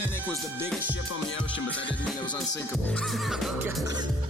Titanic was the biggest ship on the ocean, but that didn't mean it was unsinkable. okay.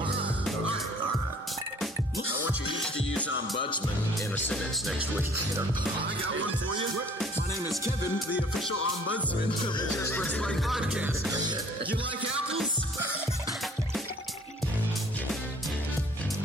All right, all right, all right. I want you each to use um, ombudsman in a sentence next week. I got one for you. My name is Kevin, the official ombudsman of the Just Play podcast. You like apples?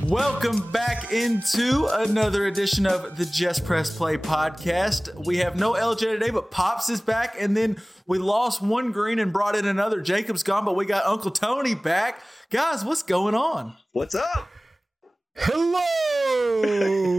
Welcome back into another edition of the Just Press Play podcast. We have no LJ today, but Pops is back, and then we lost one green and brought in another. Jacob's gone, but we got Uncle Tony back. Guys, what's going on? What's up? Hello.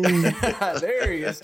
there he is.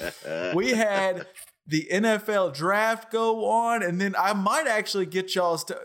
We had the NFL draft go on, and then I might actually get y'all st-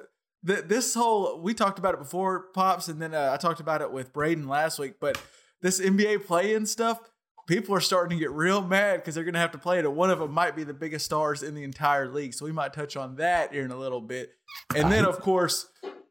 this whole. We talked about it before, pops, and then uh, I talked about it with Braden last week. But this NBA play-in stuff, people are starting to get real mad because they're going to have to play it, and one of them might be the biggest stars in the entire league. So we might touch on that here in a little bit, and then of course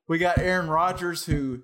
we got Aaron Rodgers who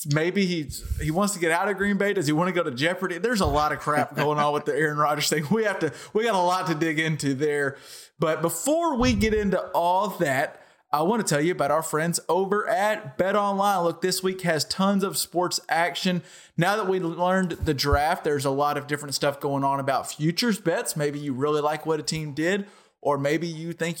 maybe he's he wants to get out of Green Bay. Does he want to go to Jeopardy? There's a lot of crap going on with the Aaron Rodgers thing. We have to we got a lot to dig into there. But before we get into all that, I want to tell you about our friends over at Bet Online. Look, this week has tons of sports action. Now that we learned the draft, there's a lot of different stuff going on about futures bets. Maybe you really like what a team did, or maybe you think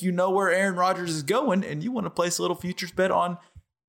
you know where Aaron Rodgers is going and you want to place a little futures bet on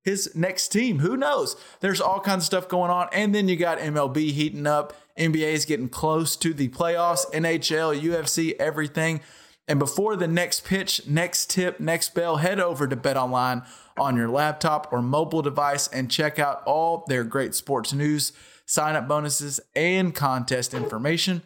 his next team. Who knows? There's all kinds of stuff going on. And then you got MLB heating up. NBA is getting close to the playoffs, NHL, UFC, everything. And before the next pitch, next tip, next bell, head over to Bet Online on your laptop or mobile device and check out all their great sports news, sign up bonuses, and contest information.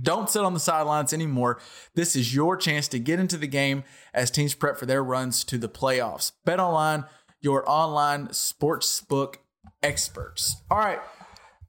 Don't sit on the sidelines anymore. This is your chance to get into the game as teams prep for their runs to the playoffs. Bet Online your online sportsbook experts. All right.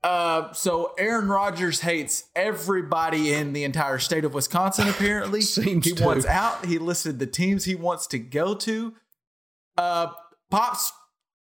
Uh, so Aaron Rodgers hates everybody in the entire state of Wisconsin. Apparently, Seems he to. wants out. He listed the teams he wants to go to. Uh, pops,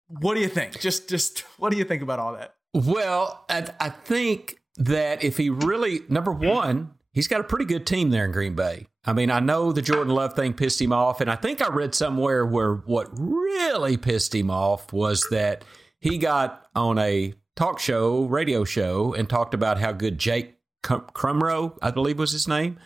what do you think? Just, just what do you think about all that? Well, I, I think that if he really, number one, he's got a pretty good team there in Green Bay. I mean, I know the Jordan Love thing pissed him off, and I think I read somewhere where what really pissed him off was that he got on a talk show, radio show, and talked about how good Jake Crum- Crumrow, I believe was his name.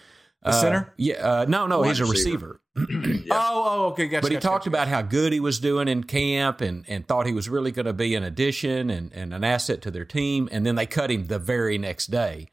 The center? Yeah, uh, no, no, Wide he's a receiver. receiver. Oh, oh, okay, gotcha. But he gotcha, talked gotcha. about how good he was doing in camp and, and thought he was really going to be an addition and, and an asset to their team. And then they cut him the very next day,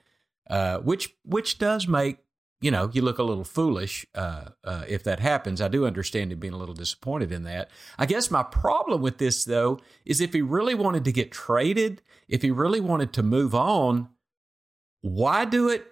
uh, which which does make you know you look a little foolish uh, uh, if that happens. I do understand him being a little disappointed in that. I guess my problem with this though is if he really wanted to get traded, if he really wanted to move on, why do it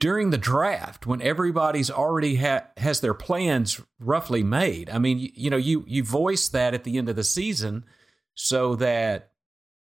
during the draft when everybody's already ha- has their plans roughly made. I mean, you, you know, you you voice that at the end of the season so that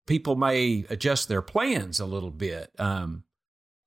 people may adjust their plans a little bit. Um,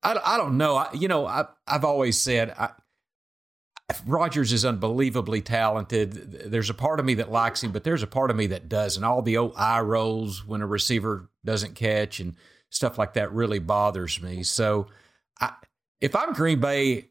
I, I don't know. I, you know, I, I've always said I, Rodgers is unbelievably talented. There's a part of me that likes him, but there's a part of me that doesn't. All the old eye rolls when a receiver doesn't catch and stuff like that really bothers me. So, I, if I'm Green Bay,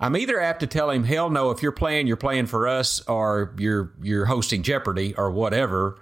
I'm either apt to tell him, "Hell no! If you're playing, you're playing for us, or you're you're hosting Jeopardy, or whatever,"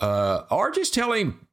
uh, or just tell him,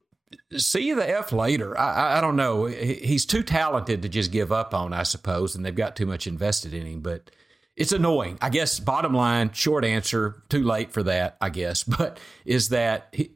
"See you the f later." I, I, don't know. He- He's too talented to just give up on, I suppose, and they've got too much invested in him. But it's annoying. I guess. Bottom line, short answer, too late for that. I guess, but is that he,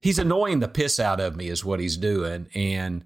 he's annoying the piss out of me, is what he's doing, and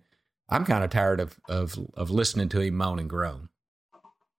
I'm kind of tired of of of listening to him moan and groan.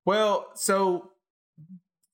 Well, so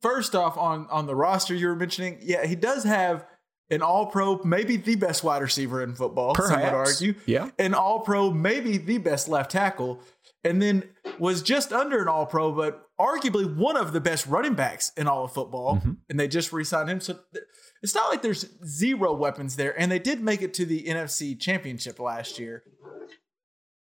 first off, on on the roster you were mentioning, yeah, he does have an All Pro, maybe the best wide receiver in football. Some would argue, Yeah. an All Pro, maybe the best left tackle, and then was just under an All Pro, but arguably one of the best running backs in all of football. Mhm. And they just re-signed him, so th- it's not like there's zero weapons there. And they did make it to the NFC Championship last year.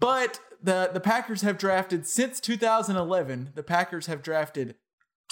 But the the Packers have drafted since 2011. The Packers have drafted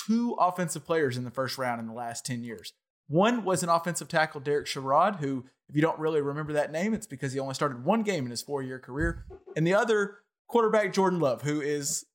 two offensive players in the first round in the last 10 years. One was an offensive tackle, Derek Sherrod, who, if you don't really remember that name, it's because he only started one game in his four year career. And the other, quarterback Jordan Love, who is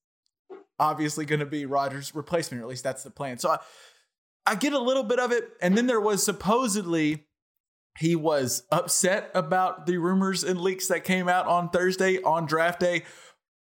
obviously going to be Rodgers' replacement, or at least that's the plan. So I, I get a little bit of it. And then there was supposedly he was upset about the rumors and leaks that came out on Thursday on draft day,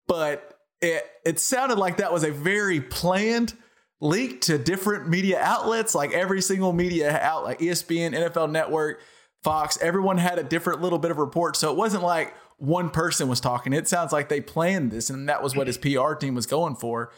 but it it sounded like that was a very planned leak to different media outlets, like every single media outlet, E ESPN, NFL Network, Fox, everyone had a different little bit of report. So it wasn't like one person was talking. It sounds like they planned this and that was what his PR team was going for.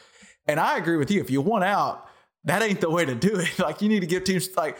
And I agree with you. If you want out, that ain't the way to do it. Like you need to give teams like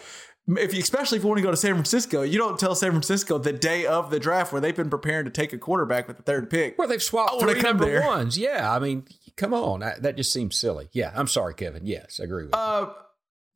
if you, especially if you want to go to San Francisco, you don't tell San Francisco the day of the draft where they've been preparing to take a quarterback with the third pick. Where they've swapped three number there. ones. Yeah, I mean, come on, that, that just seems silly. Yeah, I'm sorry, Kevin. Yes, I agree with you. Uh,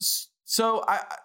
s- so I, I-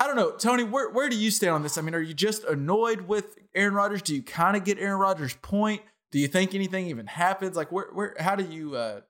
I don't know, Tony. Where where do you stand on this? I mean, are you just annoyed with Aaron Rodgers? Do you kind of get Aaron Rodgers' point? Do you think anything even happens? Like, where where how do you uh,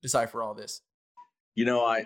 decipher all this? You know, I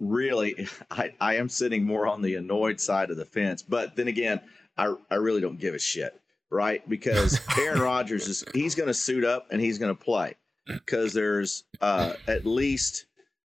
really, I, I am sitting more on the annoyed side of the fence. But then again, I, I really don't give a shit, right? Because Aaron Rodgers is, he's going to suit up and he's going to play because there's uh, at least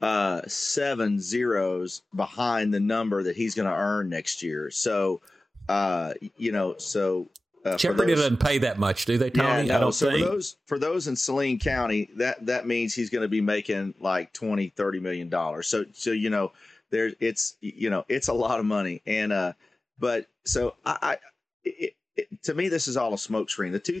uh, seven zeros behind the number that he's going to earn next year. So, uh, you know, so. Uh, Jeopardy doesn't pay that much, do they, Tony? no, I don't so think. For those for those in Saline County, that that means he's going to be making like 20, 30 million dollars. So so you know, there's it's you know it's a lot of money, and uh, but so I, I it, it, to me this is all a smokescreen. The two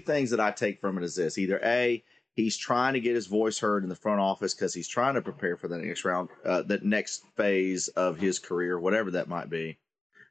things that I take from it is this: either a he's trying to get his voice heard in the front office because he's trying to prepare for the next round, uh, the next phase of his career, whatever that might be.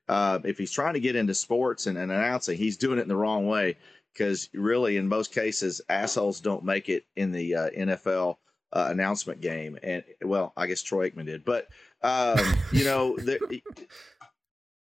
Uh, if he's trying to get into sports and, and announcing, he's doing it in the wrong way because really, in most cases, assholes don't make it in the uh, NFL uh, announcement game. And well, I guess Troy Aikman did, but um, you know, the,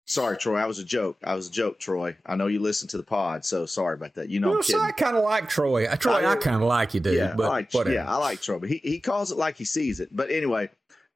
sorry, Troy, I was a joke. I was a joke, Troy. I know you listen to the pod, so sorry about that. You know, Well, so. I kind of like Troy. I, Troy, I, I- kind of like you, dude. yeah, but I like, whatever. yeah, I like Troy, but he, he calls it like he sees it. But anyway,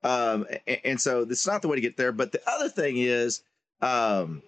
um, and, and so it's not the way to get there. But the other thing is, um,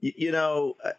you, you know, uh,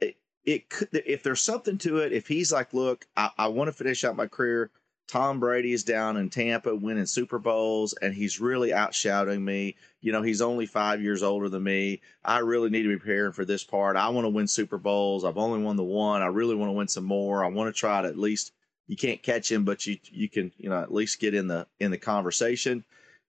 it, it could if there's something to it. If he's like, look, I, I want to finish out my career. Tom Brady is down in Tampa winning Super Bowls, and he's really outshouting me. You know, he's only five years older than me. I really need to be preparing for this part. I want to win Super Bowls. I've only won the one. I really want to win some more. I want to try to at least you can't catch him, but you you can you know at least get in the in the conversation.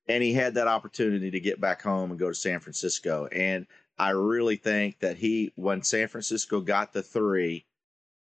And he had that opportunity to get back home and go to San Francisco. And I really think that he when San Francisco got the three,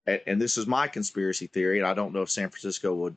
and, and this is my conspiracy theory, and I don't know if San Francisco would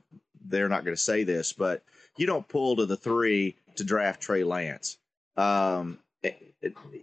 they're not going to say this, but you don't pull to the three to draft Trey Lance. Um,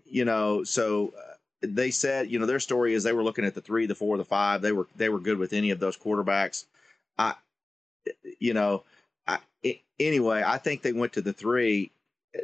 you know, so uh, they said, you know, their story is they were looking at the three, the four, the five. They were they were good with any of those quarterbacks. I, you know, I, anyway, I think they went to the three uh,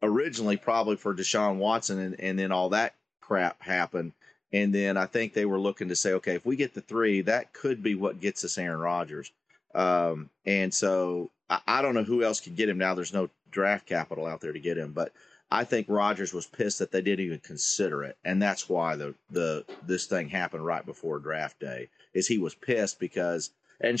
originally probably for Deshaun Watson, and, and then all that crap happened. And then I think they were looking to say, okay, if we get the three, that could be what gets us Aaron Rodgers. Um, and so I, I don't know who else could get him now. There's no draft capital out there to get him, but I think Rodgers was pissed that they didn't even consider it, and that's why the the this thing happened right before draft day. Is he was pissed because, and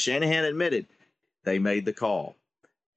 Shanahan admitted they made the call,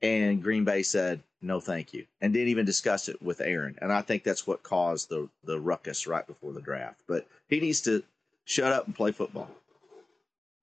and Green Bay said no, thank you, and didn't even discuss it with Aaron. And I think that's what caused the the ruckus right before the draft. But he needs to shut up and play football.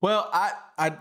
Well, I, I,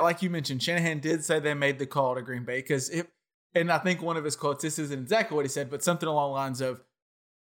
like you mentioned, Shanahan did say they made the call to Green Bay because it, and I think one of his quotes, this isn't exactly what he said, but something along the lines of,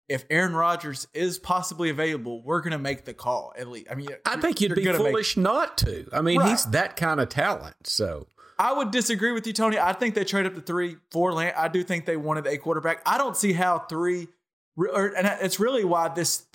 if Aaron Rodgers is possibly available, we're going to make the call at least. I mean, I think you'd be gonna make- foolish not to. I mean, Right. he's that kind of talent. So I would disagree with you, Tony. I think they trade up to three, four. Land. I do think they wanted a quarterback. I don't see how three, or, and it's really why this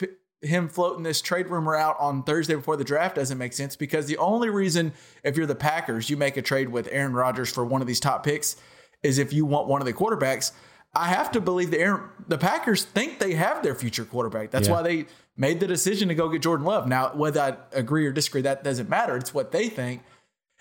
him floating this trade rumor out on Thursday before the draft doesn't make sense because the only reason if you're the Packers you make a trade with Aaron Rodgers for one of these top picks is if you want one of the quarterbacks. I have to believe the Aaron, the Packers think they have their future quarterback. That's Yeah. why they made the decision to go get Jordan Love. Now, whether I agree or disagree, that doesn't matter. It's what they think.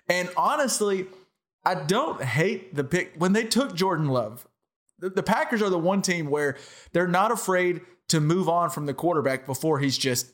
And honestly, I don't hate the pick when they took Jordan Love. The, Packers are the one team where they're not afraid to move on from the quarterback before he's just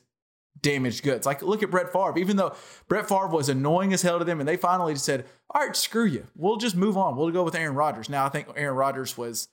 damaged goods. Like look at Brett Favre. Even though Brett Favre was annoying as hell to them, and they finally said, "All right, screw you. We'll just move on. We'll go with Aaron Rodgers." Now I think Aaron Rodgers was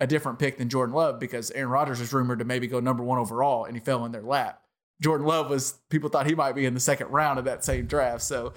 a different pick than Jordan Love because Aaron Rodgers was rumored to maybe go number one overall, and he fell in their lap. Jordan Love was people thought he might be in the second round of that same draft, so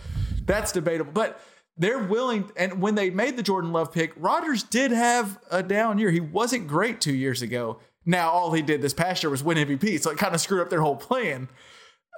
that's debatable. But they're willing, and when they made the Jordan Love pick, Rodgers did have a down year. He wasn't great two years ago. Now all he did this past year was win MVP, so it kind of screwed up their whole plan.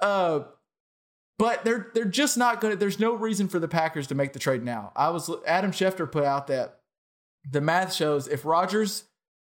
Uh, but they're they're just not going to. There's no reason for the Packers to make the trade now. I was Adam Schefter put out that the math shows if Rodgers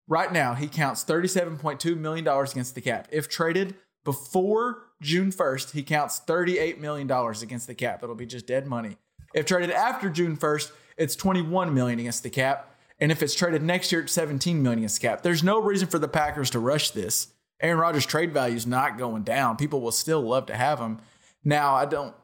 right now he counts $37.2 million against the cap. If traded before June 1st, he counts $38 million against the cap. It'll be just dead money. If traded after June 1st, it's 21 million against the cap. And if it's traded next year, it's 17 million against the cap. There's no reason for the Packers to rush this. Aaron Rodgers' trade value is not going down. People will still love to have him. Now, I don't.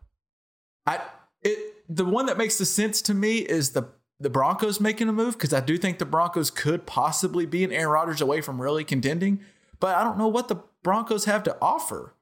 I it the one that makes the sense to me is the the Broncos making a move because I do think the Broncos could possibly be an Aaron Rodgers away from really contending, but I don't know what the Broncos have to offer.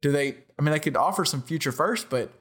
Do they? I mean, they could offer some future first, but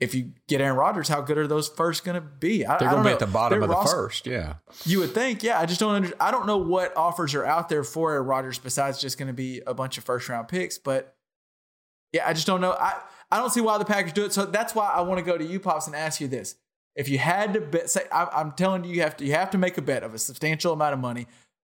if you get Aaron Rodgers, how good are those first going to be? I, they're going to be at the bottom Their of the first. Yeah. You would think, yeah. I just don't. Under, I don't know what offers are out there for Aaron Rodgers besides just going to be a bunch of first round picks. But yeah, I just don't know. I I don't see why the Packers do it. So that's why I want to go to you, pops, and ask you this: If you had to bet, say, I, I'm telling you, you have to you have to make a bet of a substantial amount of money.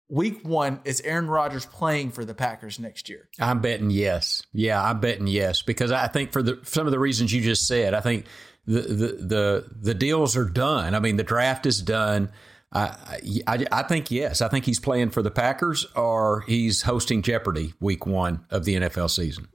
Week one is Aaron Rodgers playing for the Packers next year. I'm betting yes. Yeah, I'm betting yes because I think for the some of the reasons you just said, I think the the the, the deals are done. I mean, the draft is done. I, I I think yes. I think he's playing for the Packers or he's hosting Jeopardy week one of the NFL season.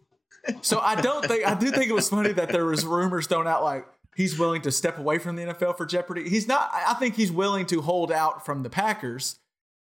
So I don't think I do think it was funny that there was rumors thrown out like he's willing to step away from the NFL for Jeopardy. He's not. I I think he's willing to hold out from the Packers,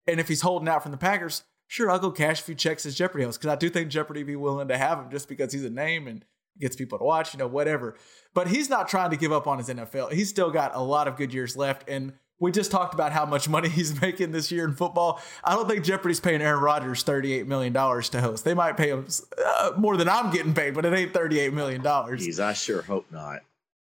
and if he's holding out from the Packers, sure, I'll go cash a few checks as Jeopardy host because I do think Jeopardy be willing to have him just because he's a name and gets people to watch, you know, whatever. But he's not trying to give up on his NFL. He's still got a lot of good years left, and we just talked about how much money he's making this year in football. I don't think Jeopardy's paying Aaron Rodgers $38 million to host. They might pay him uh, more than I'm getting paid, but it ain't $38 million. Jeez, I sure hope not.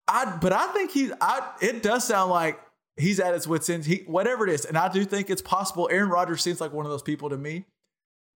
I, but I think he, I, it does sound like he's at his wits' end. He, whatever it is, and I do think it's possible. Aaron Rodgers seems like one of those people to me.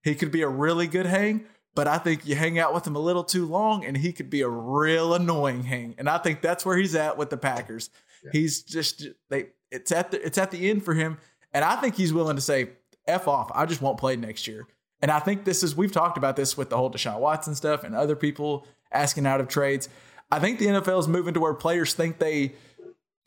He could be a really good hang, but I think you hang out with him a little too long, and he could be a real annoying hang. And I think that's where he's at with the Packers. He's just they. It's at the it's at the end for him, and I think he's willing to say f off. I just won't play next year. And I think this is we've talked about this with the whole Deshaun Watson stuff and other people asking out of trades. I think the NFL is moving to where players think they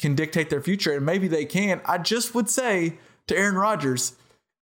can dictate their future, and maybe they can. I just would say to Aaron Rodgers,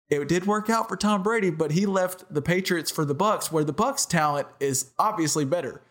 it did work out for Tom Brady, but he left the Patriots for the Bucs, where the Bucs talent is obviously better.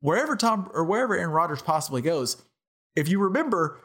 Wherever Tom or wherever Aaron Rodgers possibly goes, if you remember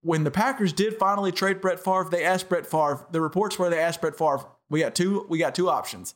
when the Packers did finally trade Brett Favre, they asked Brett Favre. The reports where they asked Brett Favre, "We got two. We got two options.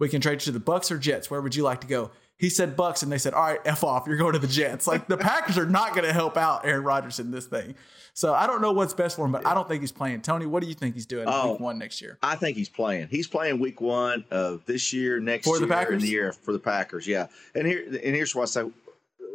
We can trade you to the Bucs or Jets. Where would you like to go?" He said Bucs, and they said, "All right, f off. You're going to the Jets." Like the Packers are not going to help out Aaron Rodgers in this thing. So I don't know what's best for him, but I don't think he's playing. Tony, what do you think he's doing Oh. week one next year? I think he's playing. He's playing week one of this year, next For the year, Packers? and the year for the Packers. Yeah, and here and here's why I say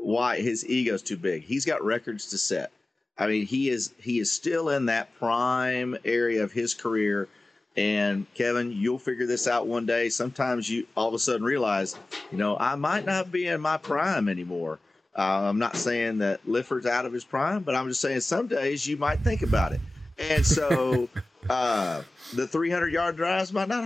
why his ego's too big. He's got records to set. I mean, he is he is still in that prime area of his career. And Kevin, you'll figure this out one day. Sometimes you all of a sudden realize, you know, I might not be in my prime anymore. Uh, I'm not saying that Lifford's out of his prime, but I'm just saying some days you might think about it. And so uh, the 300 yard drives might not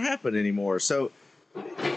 happen anymore. So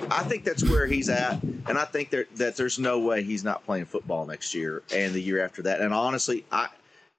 I think that's where he's at, and I think that that there's no way he's not playing football next year and the year after that. And honestly, I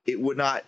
it would not.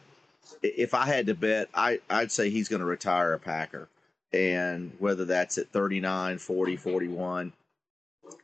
If I had to bet, I I'd say he's going to retire a Packer, and whether that's at 39, 40, 41,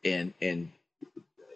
and and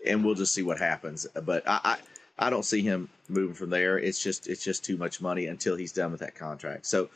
and we'll just see what happens. But I, I I don't see him moving from there. It's just it's just too much money until he's done with that contract. So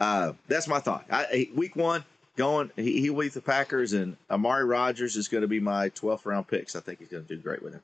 uh, that's my thought. I, week one, going. He, he with the Packers, and Amari Rodgers is going to be my 12th round picks. I think he's going to do great with him.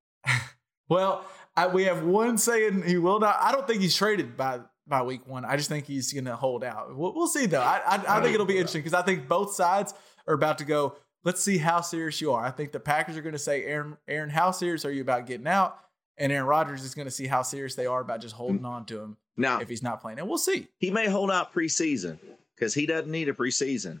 well, I, we have one saying he will not. I don't think he's traded by by week one. I just think he's going to hold out. We'll, we'll see though. I, I, I think it'll be interesting because I think both sides are about to go. Let's see how serious you are. I think the Packers are going to say, Aaron, Aaron, how serious are you about getting out? And Aaron Rodgers is going to see how serious they are about just holding on to him now if he's not playing. And we'll see. He may hold out preseason because he doesn't need a preseason.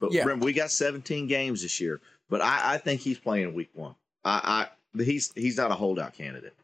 But yeah. remember, we got 17 games this year. But I, I think he's playing week one. I, I he's he's not a holdout candidate.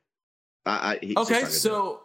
I, I okay, so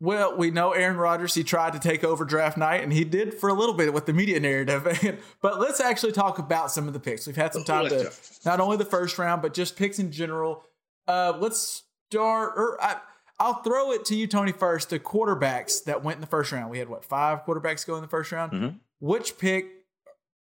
well, we know Aaron Rodgers. He tried to take over draft night, and he did for a little bit with the media narrative. but let's actually talk about some of the picks. We've had some time to not only the first round, but just picks in general. Uh, let's start. Or I, I'll throw it to you, Tony. First, the quarterbacks that went in the first round. We had what five quarterbacks go in the first round. Mm-hmm. Which pick?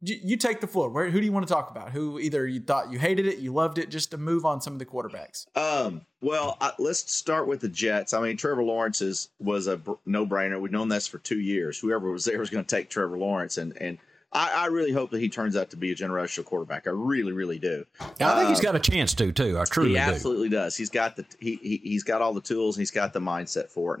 You, you, take the floor. Where, who do you want to talk about? Who either you thought you hated it, you loved it, just to move on some of the quarterbacks. Um. Well, I, let's start with the Jets. I mean, Trevor Lawrence is was a no brainer. We've known this for two years. Whoever was there was going to take Trevor Lawrence, and and I, I, really hope that he turns out to be a generational quarterback. I really, really do. I think he's got a chance to too. I truly he do. absolutely does. He's got the he, he has got all the tools. he's got the mindset for it,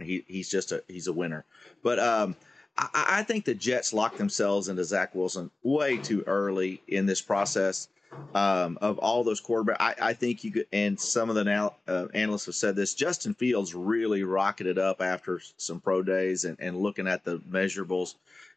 and he he's just a he's a winner. But um, I, I think the Jets locked themselves into Zach Wilson way too early in this process. Um, of all those quarterbacks, I, I, think you could, and some of the uh, analysts have said this. Justin Fields really rocketed up after some pro days and, and looking at the measurables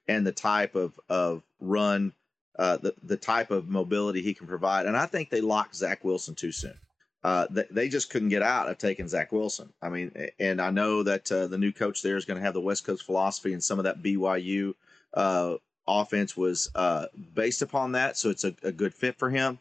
and the type of of run, uh, the the type of mobility he can provide. And I think they locked Zach Wilson too soon. Uh, they, they just couldn't get out of taking Zach Wilson. I mean, and I know that uh, the new coach there is going to have the West Coast philosophy, and some of that BYU uh, offense was uh, based upon that. So it's a, a good fit for him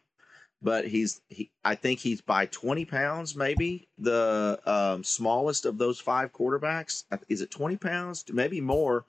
but he's he I think he's by 20 pounds maybe the um, smallest of those five quarterbacks. Is it 20 pounds? Maybe more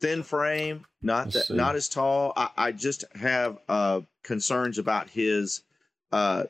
thin frame, not that, not as tall. I, I just have uh, concerns about his uh,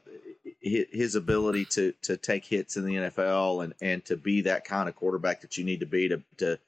his ability to to take hits in the NFL and and to be that kind of quarterback that you need to be to to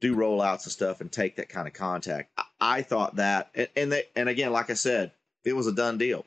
do rollouts and stuff and take that kind of contact. I, I thought that, and, and they and again, like I said, it was a done deal.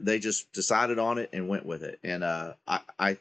They just decided on it and went with it, and uh, I I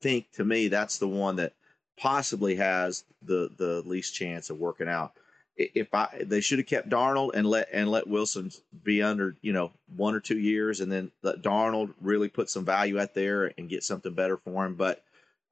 think to me that's the one that possibly has the the least chance of working out if I they should have kept Darnold and let and let Wilson be under you know one or two years and then let Darnold really put some value out there and get something better for him. But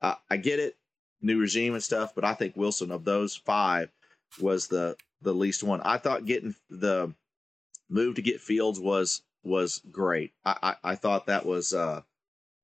uh, I get it, new regime and stuff. But I think Wilson of those five was the the least one. I thought getting the move to get Fields was was great. I I, I thought that was uh,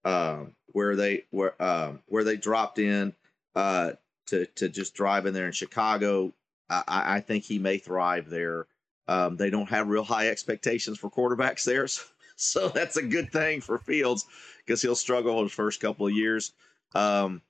uh, where they where uh, where they dropped in uh, to to just drive in there in Chicago I, I think he may thrive there. Um, they don't have real high expectations for quarterbacks there, so, so that's a good thing for Fields because he'll struggle his first couple of years. Um,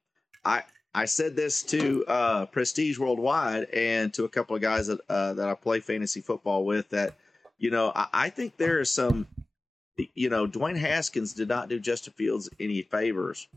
I I said this to uh, Prestige Worldwide and to a couple of guys that uh, that I play fantasy football with that you know I, I think there is some you know Dwayne Haskins did not do Justin Fields any favors.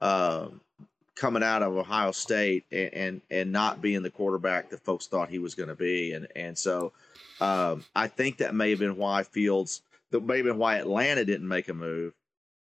Um, coming out of Ohio State and and, and not being the quarterback that folks thought he was going to be, and and so um, I think that may have been why Fields, that may have been why Atlanta didn't make a move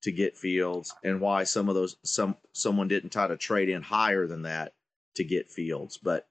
to get Fields, and why some of those some someone didn't try to trade in higher than that to get Fields, but.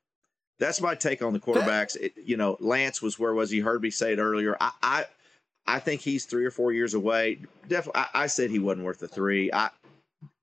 That's my take on the quarterbacks. It, you know, Lance was where was he? Heard me say it earlier. I, I I think he's three or four years away. Definitely, I, I, said he wasn't worth the three. I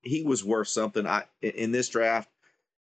he was worth something. I in this draft,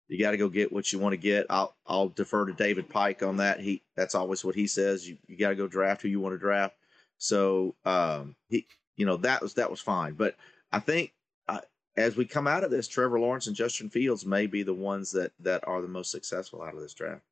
you got to go get what you want to get. I'll I'll defer to David Pike on that. He that's always what he says. You you got to go draft who you want to draft. So um, he you know that was that was fine. But I think uh, as we come out of this, Trevor Lawrence and Justin Fields may be the ones that that are the most successful out of this draft.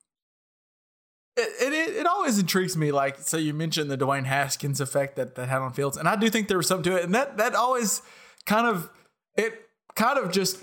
it, it, it always intrigues me. Like, so you mentioned the Dwayne Haskins effect that that had on Fields, and I do think there was something to it, and that that always kind of it kind of just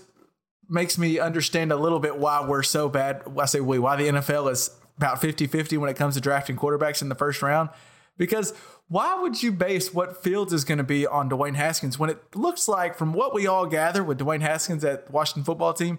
makes me understand a little bit why we're so bad. I say we, why the NFL is about 50-50 when it comes to drafting quarterbacks in the first round. Because why would you base what Fields is going to be on Dwayne Haskins when it looks like, from what we all gather with Dwayne Haskins at Washington football team,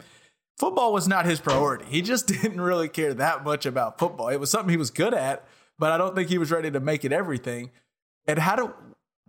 football was not his priority. He just didn't really care that much about football. It was something he was good at, but I don't think he was ready to make it everything. And how do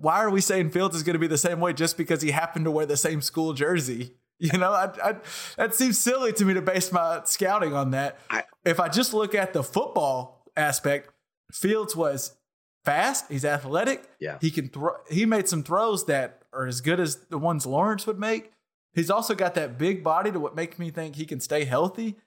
why are we saying Fields is going to be the same way just because he happened to wear the same school jersey? You know, I, I, that seems silly to me to base my scouting on that. I- if I just look at the football aspect, Fields was fast. He's athletic. Yeah. he can throw. He made some throws that are as good as the ones Lawrence would make. He's also got that big body to what makes me think he can stay healthy.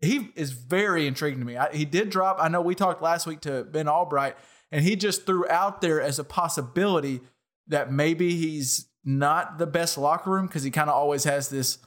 He is very intriguing to me. I, he did drop. I know we talked last week to Ben Albright, and he just threw out there as a possibility that maybe he's not the best locker room because he kind of always has this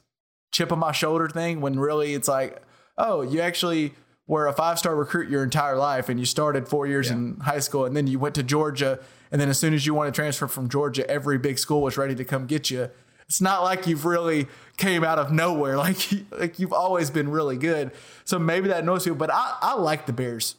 chip on my shoulder thing when really it's like, oh, you actually were a five star recruit your entire life and you started four years in high school and then you went to Georgia. And then as soon as you want to transfer from Georgia, every big school was ready to come get you. It's not like you've really came out of nowhere. Like, like you've always been really good. So maybe that annoys you, but I, I like the Bears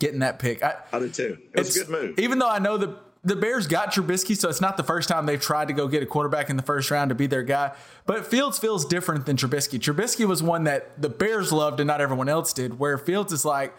getting that pick. I, I do too. It was a good move. Even though I know the the Bears got Trubisky, so it's not the first time they've tried to go get a quarterback in the first round to be their guy. But Fields feels different than Trubisky. Trubisky was one that the Bears loved and not everyone else did. Where Fields is like,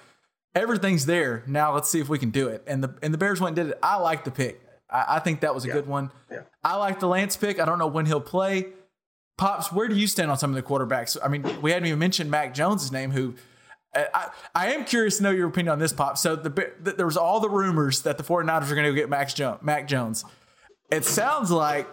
everything's there. Now let's see if we can do it. And the and the Bears went and did it. I like the pick. I, I think that was a good one. Yeah. I like the Lance pick. I don't know when he'll play. Pops, where do you stand on some of the quarterbacks? I mean, we hadn't even mentioned Mac Jones' name, who I, I I am curious to know your opinion on this, Pop. So the, the, there was all the rumors that the 49ers are going to get Max jo- Mac Jones. It sounds like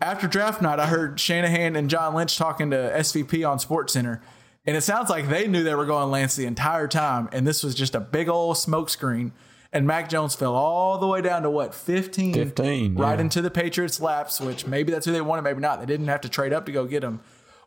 after draft night, I heard Shanahan and John Lynch talking to SVP on Sports Center, and it sounds like they knew they were going Lance the entire time, and this was just a big old smokescreen. And Mac Jones fell all the way down to what 15, 15, right yeah. into the Patriots' laps. Which maybe that's who they wanted, maybe not. They didn't have to trade up to go get him.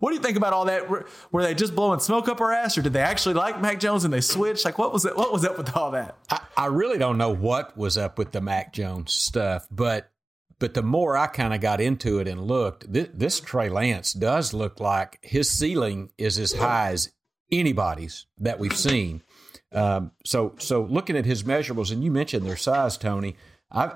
What do you think about all that? Were, they just blowing smoke up our ass, or did they actually like Mac Jones and they switched? Like, what was it? What was up with all that? I, I really don't know what was up with the Mac Jones stuff, but but the more I kind of got into it and looked, this, Trey Lance does look like his ceiling is as high as anybody's that we've seen. Um, so so looking at his measurables, and you mentioned their size, Tony. I,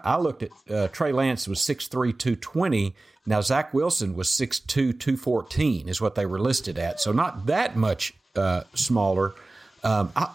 I looked at uh, Trey Lance was 6'3", 220. Now Zach Wilson was 6'2", 214 is what they were listed at. So not that much uh, smaller. Um, I,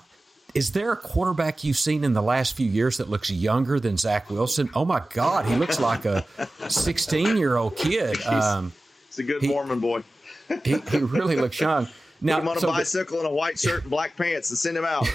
is there a quarterback you've seen in the last few years that looks younger than Zach Wilson? Oh my God, he looks like a 16 year old kid. Um, It's a good Mormon boy. he, he really looks young. Now, Put him on a so the- bicycle and a white shirt and black pants and send him out.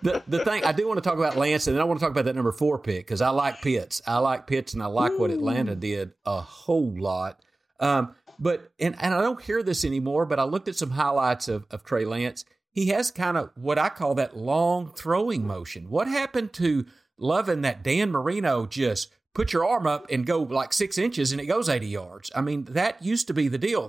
the, the thing I do want to talk about Lance, and then I want to talk about that number four pick because I like Pitts. I like Pitts, and I like what Atlanta did a whole lot. Um, but and, and I don't hear this anymore. But I looked at some highlights of, of Trey Lance. He has kind of what I call that long throwing motion. What happened to loving that Dan Marino just put your arm up and go like six inches and it goes 80 yards? I mean, that used to be the deal,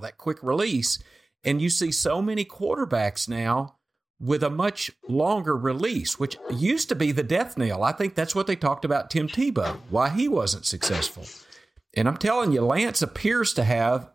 that quick release. And you see so many quarterbacks now with a much longer release, which used to be the death knell. I think that's what they talked about Tim Tebow, why he wasn't successful. And I'm telling you, Lance appears to have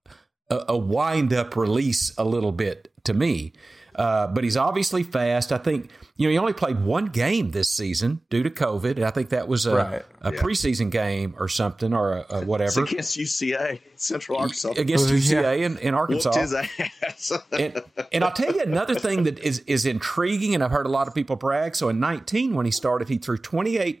a, a wind up release a little bit to me. Uh, but he's obviously fast. I think you know he only played one game this season due to COVID, and I think that was a, Right. a preseason game or something or a, a It's whatever against UCA, Central Arkansas. against Oh, yeah. UCA in, in Arkansas Whooped his ass. and, and I'll tell you another thing that is is intriguing, and I've heard a lot of people brag. So in 19, when he started, he threw 28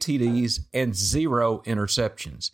TDs and zero interceptions.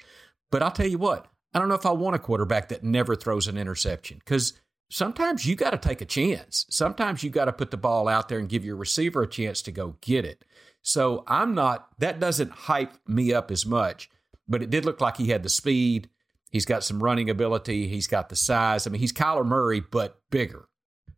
But I'll tell you what, I don't know if I want a quarterback that never throws an interception because sometimes you got to take a chance. Sometimes you got to put the ball out there and give your receiver a chance to go get it. So I'm not, that doesn't hype me up as much, but it did look like he had the speed. He's got some running ability. He's got the size. I mean, he's Kyler Murray, but bigger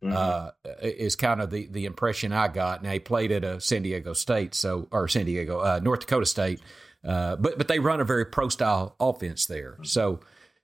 uh, is kind of the, the impression I got. Now he played at a San Diego State, so or San Diego, uh, North Dakota State, uh, but but they run a very pro style offense there. So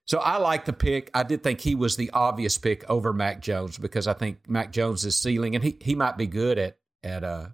so I like the pick. I did think he was the obvious pick over Mac Jones because I think Mac Jones is ceiling, and he he might be good at at uh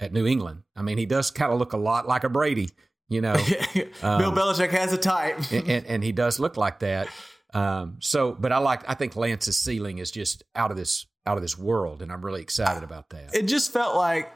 at New England. I mean, he does kind of look a lot like a Brady, you know, Bill Belichick has a type. and, and, and he does look like that. Um, so, but I like, I think Lance's ceiling is just out of this, out of this world. And I'm really excited about that. it just felt like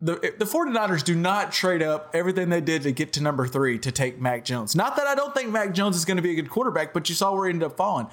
the the 49ers do not trade up everything they did to get to number three to take Mac Jones. Not that I don't think Mac Jones is going to be a good quarterback, but you saw where he ended up falling.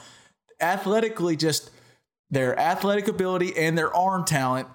Athletically, just their athletic ability and their arm talent.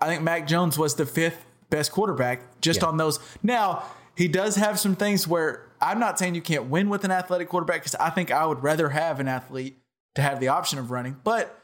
I think Mac Jones was the fifth best quarterback just Yeah. on those. Now, he does have some things where I'm not saying you can't win with an athletic quarterback because I think I would rather have an athlete to have the option of running. But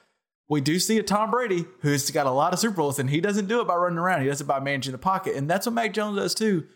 we do see a Tom Brady who's got a lot of Super Bowls, and he doesn't do it by running around. He does it by managing the pocket, and that's what Mac Jones does too.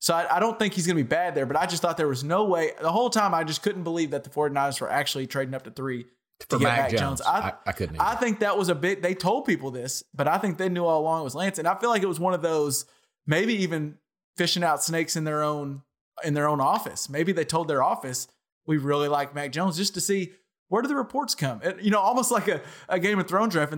So I, I don't think he's going to be bad there, but I just thought there was no way. The whole time, I just couldn't believe that the 49ers were actually trading up to three to For get Mac Mac, Jones. Jones. I, I- I couldn't I think that was a bit. They told people this, but I think they knew all along it was Lance, and I feel like it was one of those maybe even fishing out snakes in their own in their own office. Maybe they told their office we really like Mac Jones just to see where do the reports come. It- you know, almost like a, a Game of Thrones ref-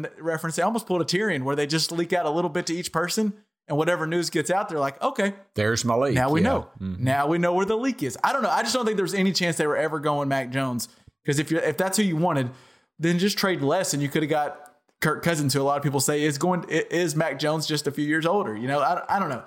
reference. They almost pulled a Tyrion where they just leak out a little bit to each person, and whatever news gets out, they're like, okay, There's my leak. now we Yeah. know. Mhm. Now we know where the leak is. I don't know. I just don't think there's any chance they were ever going Mac Jones because if you if that's who you wanted, then just trade less and you could have got Kirk Cousins, who a lot of people say is going is Mac Jones just a few years older. You know, I, I don't know.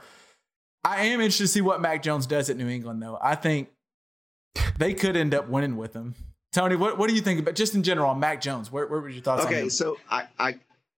I am interested to see what Mac Jones does at New England, though. I think they could end up winning with him. Tony, what, what do you think about just in general on Mac Jones? Where, where was your thoughts on Okay, him? so I, I,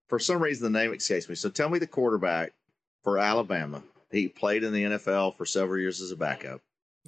for some reason, the name escapes me. So tell me the quarterback for Alabama. He played in the NFL for several years as a backup.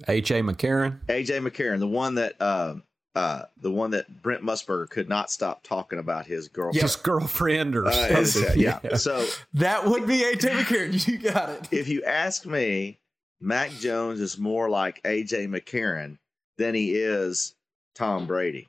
H.A. McCarron. AJ McCarron, the one that, uh, uh, the one that Brent Musburger could not stop talking about his girlfriend. His girlfriend or Uh, something. is- yeah. So That would be AJ McCarron. You got it. if you ask me, Mac Jones is more like AJ McCarron than he is Tom Brady.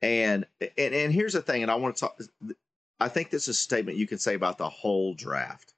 And and and here's the thing, and I want to talk. I think this is a statement you can say about the whole draft.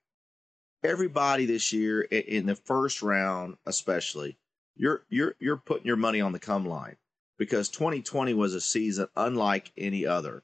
Everybody this year in the first round, especially, you're you're you're putting your money on the come line because 2020 was a season unlike any other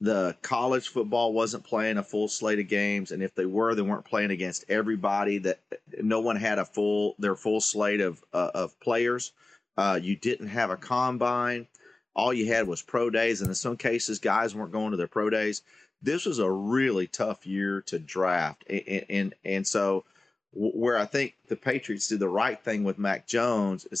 the college football wasn't playing a full slate of games and if they were they weren't playing against everybody that no one had a full their full slate of uh, of players uh, you didn't have a combine all you had was pro days and in some cases guys weren't going to their pro days this was a really tough year to draft and and, and so where I think the Patriots did the right thing with Mac Jones is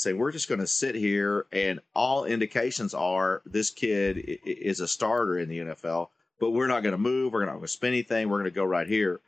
say we're just going to sit here and all indications are this kid is a starter in the NFL, but we're not going to move. We're not going to spend anything. We're going to go right here.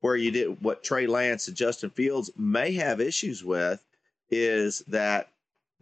Where you did what Trey Lance and Justin Fields may have issues with is that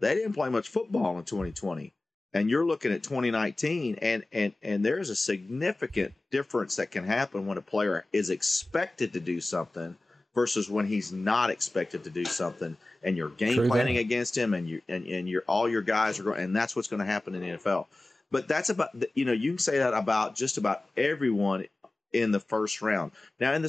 they didn't play much football in 2020 and you're looking at 2019 and and and there's a significant difference that can happen when a player is expected to do something versus when he's not expected to do something and you're game True that. planning against him and you and, and you're all your guys are going and that's what's going to happen in the NFL but that's about you know you can say that about just about everyone in the first round now in the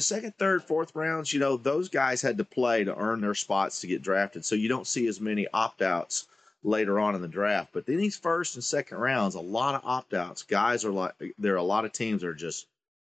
second third fourth rounds you know those guys had to play to earn their spots to get drafted so you don't see as many opt-outs later on in the draft. But in these first and second rounds, a lot of opt outs. Guys are like, there are a lot of teams are just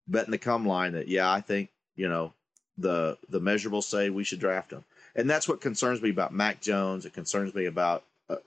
betting the come line that, yeah, I think, you know, the the measurables say we should draft him. And that's what concerns me about Mac Jones. It concerns me about uh,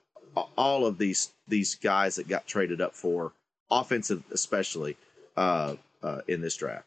all of these these guys that got traded up for offensive, especially uh, uh, in this draft.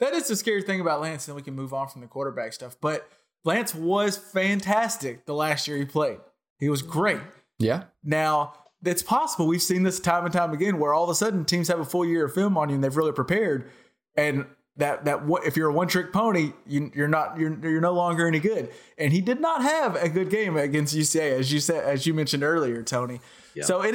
That is the scary thing about Lance, and then we can move on from the quarterback stuff. But Lance was fantastic the last year he played. He was great. Yeah. Now, it's possible we've seen this time and time again where all of a sudden teams have a full year of film on you and they've really prepared. And that that one- if you're a one trick pony, you, you're not you're you're no longer any good. And he did not have a good game against UCA, as you said, as you mentioned earlier, Tony. So it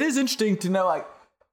is interesting to know. Like,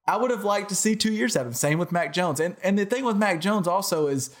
I would have liked to see two years out of him. Same with Mac Jones. And and the thing with Mac Jones also is,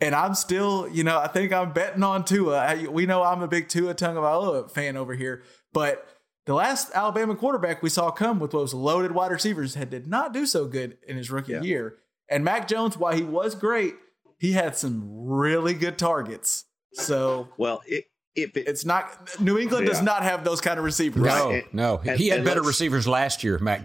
and I'm still, you know, I think I'm betting on Tua. I, we know I'm a big Tua Tagovailoa fan over here, but the last Alabama quarterback we saw come with those loaded wide receivers had did not do so good in his rookie Yeah. year. And Mac Jones, while he was great, he had some really good targets. So Well, it, if it, it's not New England does not have those kind of receivers. No, Right. no. And- he had better receivers last year, Mac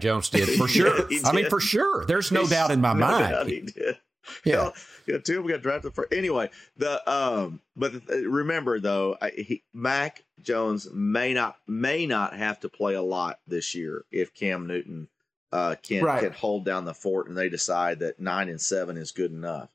Jones did, for Yeah, sure. I mean, for sure. There's no doubt in my No mind. doubt he did. Yeah. you know, two of them got drafted for anyway. The um, but the, remember though, I, he, Mac Jones may not may not have to play a lot this year if Cam Newton uh, can Right. can hold down the fort and they decide that nine and seven is good enough.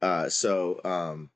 Uh, so um,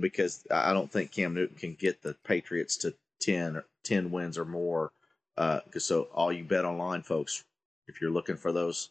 because I don't think Cam Newton can get the Patriots to 10, or 10 wins or more. Uh, so all you bet online folks, if you're looking for those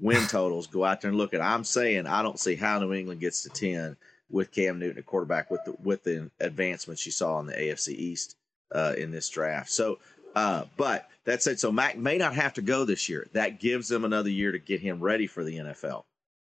win totals, go out there and look at. I'm saying I don't see how New England gets to ten with Cam Newton at quarterback with the with the advancements you saw in the AFC East uh, in this draft. So, uh, but that said, so Mac may not have to go this year. That gives them another year to get him ready for the NFL.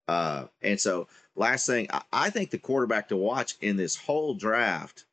Uh, and so, last thing, I, I think the quarterback to watch in this whole draft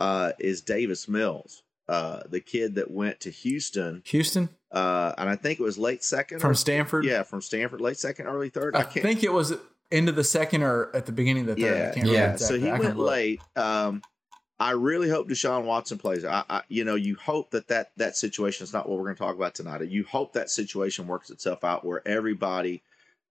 uh, is Davis Mills, uh, the kid that went to Houston, Houston uh, and I think it was late second from or- Stanford. yeah, from Stanford, late second, early third. I, I think it was into the second or at the beginning of the third. I yeah, can't yeah. exactly. So he went look. late. Um, I really hope Deshaun Watson plays. I, I, you know, you hope that that that situation is not what we're going to talk about tonight. You hope that situation works itself out where everybody,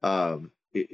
um, i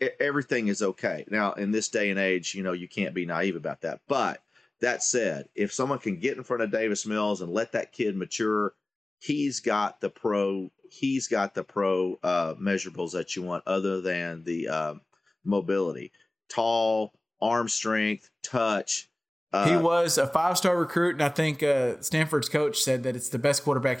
i everything is okay. Now, in this day and age, you know, you can't be naive about that. But that said, if someone can get in front of Davis Mills and let that kid mature, he's got the pro. He's got the pro uh, measurables that you want, other than the um, mobility. Tall, arm strength, touch. Uh, he was a five star recruit, and I think uh, Stanford's coach said that it's the best quarterback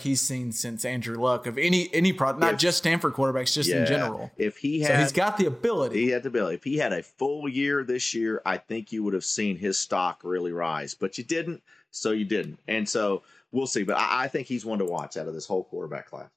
he's seen since Andrew Luck of any any product, not just Stanford quarterbacks, just in general. If he So had, he's got the ability. he had the ability. If he had a full year this year, I think you would have seen his stock really rise. But you didn't, so you didn't, and so we'll see. But I, I think he's one to watch out of this whole quarterback class.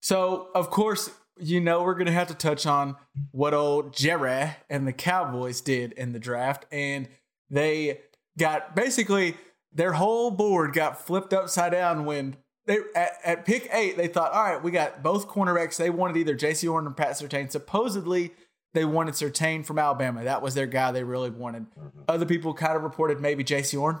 So, of course, you know we're going to have to touch on what old Jerry and the Cowboys did in the draft. And they got basically their whole board got flipped upside down when they at, at pick eight, they thought, all right, we got both cornerbacks. They wanted either Jaycee Horn or Pat Surtain. Supposedly, they wanted Surtain from Alabama. That was their guy they really wanted. Mm-hmm. Other people kind of reported maybe Jaycee Horn,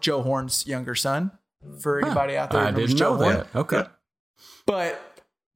Joe Horn's younger son. For anybody out there, I didn't Joe know Horn. that. Okay. But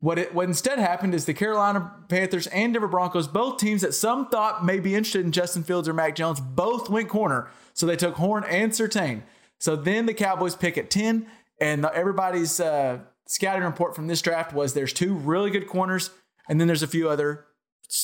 what it what instead happened is the Carolina Panthers and Denver Broncos, both teams that some thought may be interested in Justin Fields or Mac Jones, both went corner. So they took Horn and Surtain. So then the Cowboys pick at 10, and everybody's uh, scouting report from this draft was there's two really good corners, and then there's a few other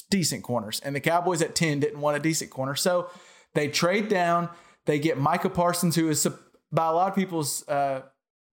decent corners. And the Cowboys at 10 didn't want a decent corner. So they trade down. They get Micah Parsons, who is by a lot of people's uh,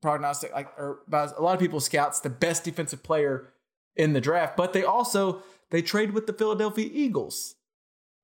prognostic, like or by a lot of people scouts, the best defensive player in the draft. But they also they trade with the Philadelphia Eagles,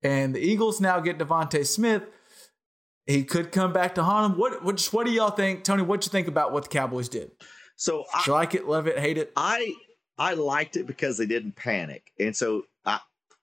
and the Eagles now get DeVonta Smith. He could come back to haunt them. What what what do y'all think, Tony? What you think about what the Cowboys did? So you like it, love it, hate it? I I liked it because they didn't panic, and so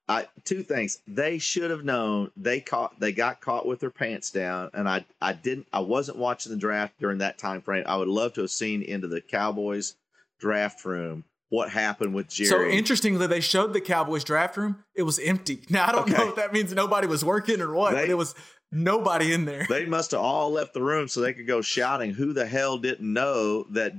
I two things they should have known they caught they got caught with their pants down, and I I didn't I wasn't watching the draft during that time frame. I would love to have seen into the Cowboys draft room what happened with Jerry. So interestingly, they showed the Cowboys draft room. It was empty. Now I don't know if that means nobody was working or what, but They- it was nobody in there. they must have all left the room so they could go shouting. Who the hell didn't know that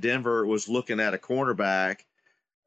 Denver was looking at a cornerback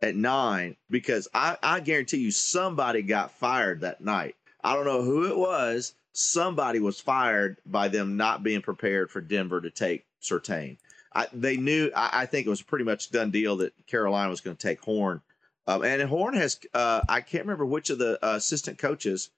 at nine? Because I, I guarantee you somebody got fired that night. I don't know who it was. Somebody was fired by them not being prepared for Denver to take Surtain. I, they knew. I, I think it was pretty much done deal that Carolina was going to take Horn. Um, and Horn has. Uh, I can't remember which of the uh, assistant coaches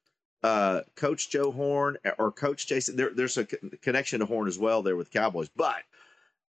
uh, Coach Joe Horn or Coach Jason. There, there's a con- connection to Horn as well there with Cowboys, but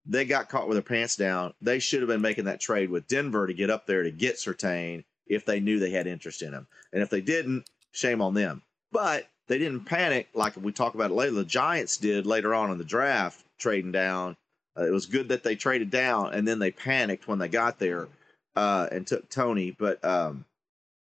they got caught with their pants down. They should have been making that trade with Denver to get up there to get Surtain if they knew they had interest in him. And if they didn't, shame on them. But they didn't panic like we talk about it later. The Giants did later on in the draft, trading down. Uh, it was good that they traded down, and then they panicked when they got there uh, and took Toney. But um,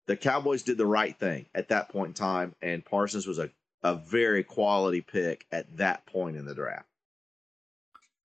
the Cowboys did the right thing at that point in time, and Parsons was a, a very quality pick at that point in the draft.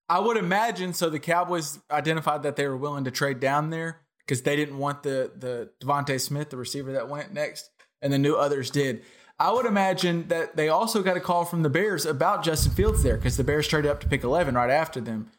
I would imagine so. The Cowboys identified that they were willing to trade down there because they didn't want the the DeVonta Smith, the receiver that went next, and the new others did. I would imagine that they also got a call from the Bears about Justin Fields there because the Bears traded up to pick 11 right after them.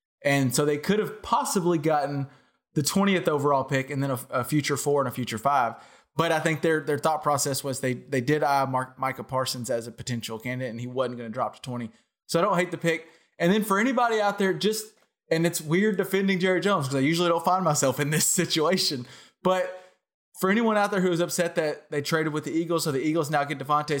And so they could have possibly gotten the 20th overall pick and then a, a future four and a future five. But I think their their thought process was they they did eye Mark, Micah Parsons as a potential candidate, and he wasn't going to drop to twenty. So I don't hate the pick. And then for anybody out there, just and it's weird defending Jerry Jones because I usually don't find myself in this situation. But for anyone out there who is upset that they traded with the Eagles, so the Eagles now get DeVonta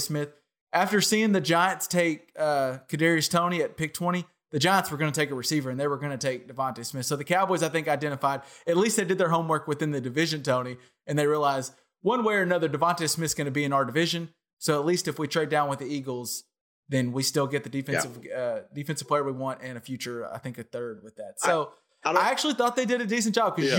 Smith. After seeing the Giants take uh, Kadarius Toney at pick twenty, the Giants were going to take a receiver and they were going to take DeVonta Smith. So the Cowboys, I think, identified at least they did their homework within the division, Tony, and they realized one way or another, DeVonta Smith's going to be in our division. So at least if we trade down with the Eagles, then we still get the defensive yeah. uh, defensive player we want and a future, I think, a third with that. So I, I, I actually thought they did a decent job because yeah.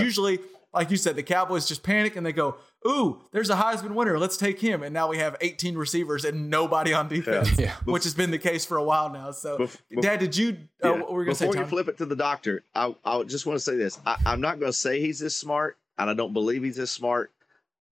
usually, like you said, the Cowboys just panic and they go, "Ooh, there's a Heisman winner, let's take him." And now we have 18 receivers and nobody on defense, yeah. which has been the case for a while now. So, Bef- Dad, did you? Uh, what were going to say? Before you flip it to the doctor, I, I just want to say this: I, I'm not going to say he's this smart, and I don't believe he's this smart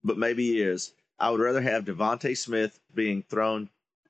but maybe he is. I would rather have DeVonta Smith being thrown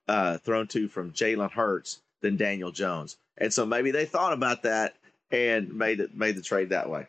uh, thrown to from Jalen Hurts than Daniel Jones, and so maybe they thought about that and made it made the trade that way.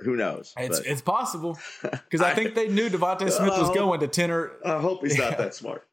Who knows? It's, it's possible because I think they knew DeVonta Smith was going to ten or. I hope he's not that smart.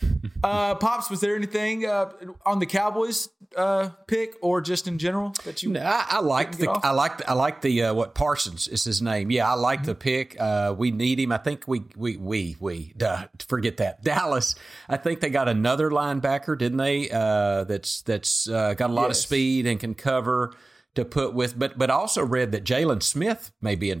Uh, Pops, was there anything uh, on the Cowboys uh, pick or just in general that you? No, I, I like the I like I like the uh, what Parsons is his name. Yeah, I like mm-hmm. the pick. Uh, we need him. I think we we we we duh, forget that Dallas. I think they got another linebacker, didn't they? Uh, that's that's uh, got a lot yes. of speed and can cover to put with. But but also read that Jaylon Smith may be in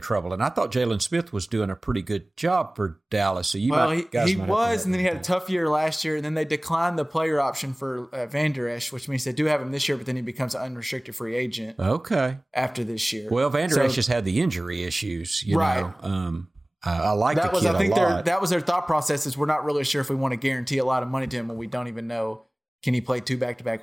trouble, and I thought Jaylon Smith was doing a pretty good job for Dallas. So you well, might, he, he was, and then he had a tough year last year, and then they declined the player option for uh, Van Der Esch, which means they do have him this year, but then he becomes an unrestricted free agent. Okay, after this year. Well, Van Der Esch so, has had the injury issues, you right. know. Um, uh, I like that was I think their that was their thought process is we're not really sure if we want to guarantee a lot of money to him when we don't even know can he play two back to back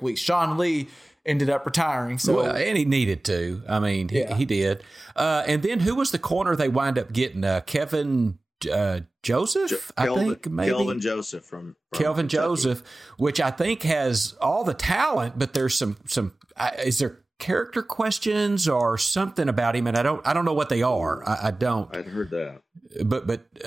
weeks. Sean Lee ended up retiring. So well, and he needed to. I mean, yeah. he, he, did. Uh, and then who was the corner they wind up getting? Uh, Kevin uh, Joseph, jo- I Kelvin, think maybe Kelvin Joseph from, from Kelvin Kentucky. Joseph, which I think has all the talent, but there's some some. Uh, is there character questions or something about him? And I don't I don't know what they are. I, I don't. I'd heard that, but but.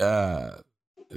uh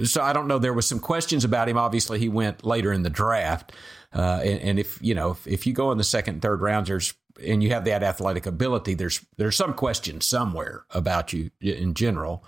so I don't know. There was some questions about him. Obviously, he went later in the draft, uh, and, and, if you know if, if, you go in the second, third rounds, there's and you have that athletic ability, there's there's some question somewhere about you in general.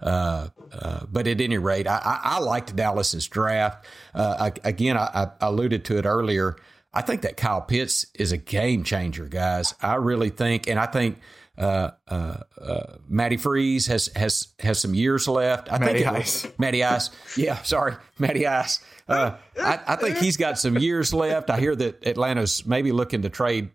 Uh, uh, but at any rate, I, I, I liked Dallas's draft. Uh, I, again, I, I alluded to it earlier. I think that Kyle Pitts is a game changer, guys. I really think, and I think uh, uh, uh, Matty Freeze has has has some years left. I Matty think Ice. Matty Ice. Yeah, sorry, Matty Ice. Uh, I, I, think he's got some years left. I hear that Atlanta's maybe looking to trade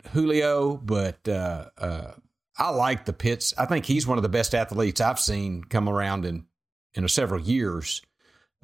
Julio, but uh, uh, I like the Pitts. I think he's one of the best athletes I've seen come around in in several years,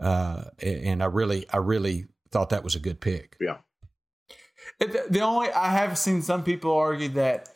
uh, and I really, I really thought that was a good pick. Yeah. The only I have seen some people argue that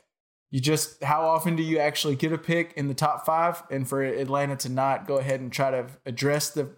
you just how often do you actually get a pick in the top five, and for Atlanta to not go ahead and try to address the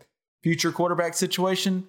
future quarterback situation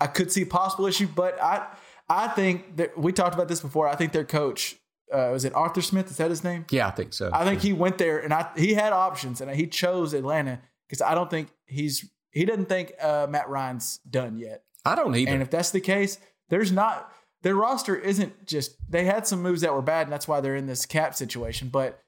I could see a possible issue, but I I think that we talked about this before. I think their coach uh, was it Arthur Smith? Is that his name? Yeah, I think so. I think he went there and I he had options and he chose Atlanta because I don't think he's he doesn't think uh, Matt Ryan's done yet. I don't either. And if that's the case, there's not their roster isn't just they had some moves that were bad and that's why they're in this cap situation. But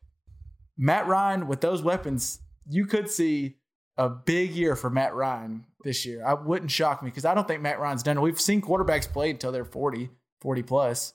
Matt Ryan with those weapons, you could see a big year for Matt Ryan this year. I wouldn't shock me because I don't think Matt Ryan's done. We've seen quarterbacks play until they're 40, 40 plus.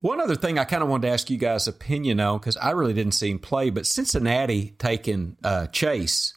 One other thing I kind of wanted to ask you guys' opinion on because I really didn't see him play, but Cincinnati taking uh, Chase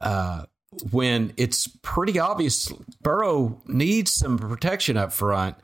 uh, when it's pretty obvious Burrow needs some protection up front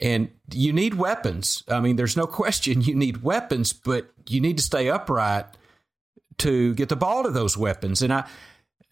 and you need weapons. I mean, there's no question you need weapons, but you need to stay upright to get the ball to those weapons. And I,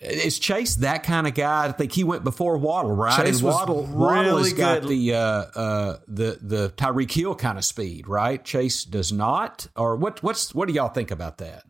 is Chase that kind of guy? I think he went before Waddle, right? Chase and Waddle, really Waddle has got the uh, uh, the the Tyreek Hill kind of speed, right? Chase does not. Or what? What's what do y'all think about that?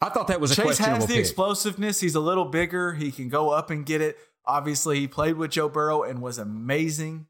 I thought that was a Chase has the pick. explosiveness. He's a little bigger. He can go up and get it. Obviously, he played with Joe Burrow and was amazing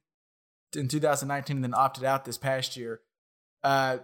in 2019, and then opted out this past year. Uh,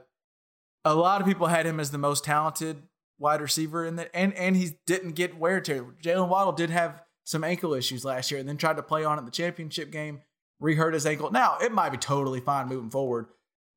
a lot of people had him as the most talented wide receiver in the and and he didn't get wear tear. Jaylen Waddle did have some ankle issues last year and then tried to play on in the championship game, re-hurt his ankle. Now it might be totally fine moving forward,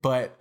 but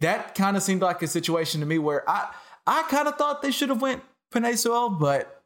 that kind of seemed like a situation to me where I I kind of thought they should have went Penei Sewell, but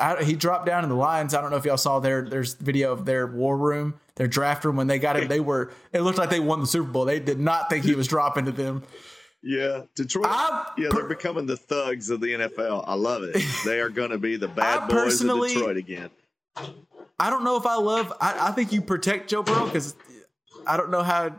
I, he dropped down in the Lions. I don't know if y'all saw their there's video of their war room, their draft room when they got him. They were it looked like they won the Super Bowl. They did not think he was dropping to them. Yeah, Detroit. I yeah, they're becoming the thugs of the NFL. I love it. They are going to be the bad I boys of Detroit again. I don't know if I love. I, I think you protect Joe Burrow because I don't know how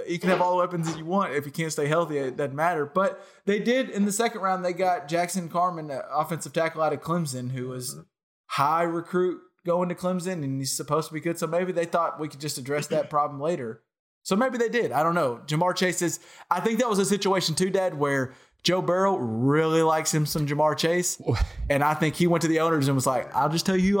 you can have all the weapons that you want if you can't stay healthy. It doesn't matter. But they did in the second round. They got Jackson Carman, offensive tackle out of Clemson, who was mm-hmm. high recruit going to Clemson, and he's supposed to be good. So maybe they thought we could just address that problem later. So maybe they did. I don't know. Ja'Marr Chase is. I think that was a situation too, Dad, where Joe Burrow really likes him some Ja'Marr Chase, and I think he went to the owners and was like, "I'll just tell you who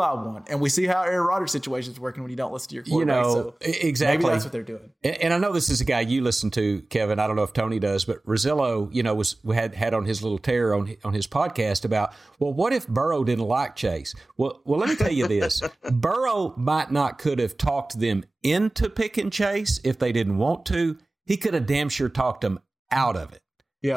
I want." And we see how Aaron Rodgers' situation is working when you don't listen to your You know, so maybe exactly. that's what they're doing. And, and I know this is a guy you listen to, Kevin. I don't know if Tony does, but Rosillo, you know, was had had on his little tear on on his podcast about, well, what if Burrow didn't like Chase? Well, well, let me tell you this: Burrow might not could have talked them into picking Chase if they didn't want to. He could have damn sure talked them out of it. Yeah.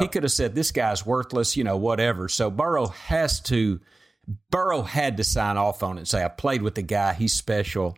He could have said, "This guy's worthless," you know, whatever. So Burrow has to. Burrow had to sign off on it and say, "I played with the guy. He's special."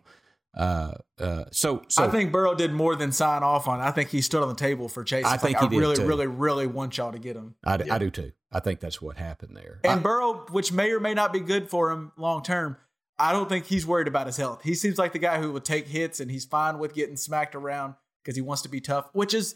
Uh, uh, so, so I think Burrow did more than sign off on. it. I think he stood on the table for Chase. I It's think like, he I really, too. really, really want y'all to get him. I do too. I think that's what happened there. And Burrow, which may or may not be good for him long term, I don't think he's worried about his health. He seems like the guy who would take hits and he's fine with getting smacked around because he wants to be tough, which is.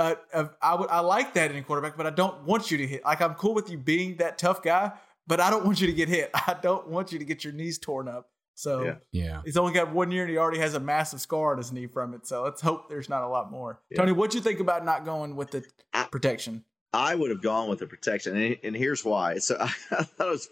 Uh, uh, I would I like that in a quarterback, but I don't want you to hit. Like I'm cool with you being that tough guy, but I don't want you to get hit. I don't want you to get your knees torn up. So Yeah. yeah. he's only got one year and he already has a massive scar on his knee from it. So let's hope there's not a lot more. Tony, what'd you think about not going with the I- protection? I would have gone with the protection, and, and here's why. So I thought it was,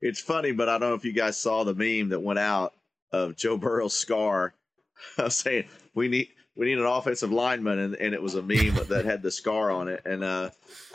it's funny, but I don't know if you guys saw the meme that went out of Joe Burrow's scar. I was saying we need we need an offensive lineman, and, and it was a meme that had the scar on it, and uh,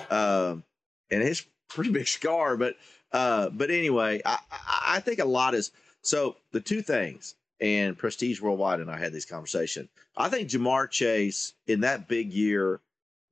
um, and it's pretty big scar, but uh, but anyway, I, I I think a lot is so the two things. And Prestige Worldwide and I had this conversation. I think Ja'Marr Chase in that big year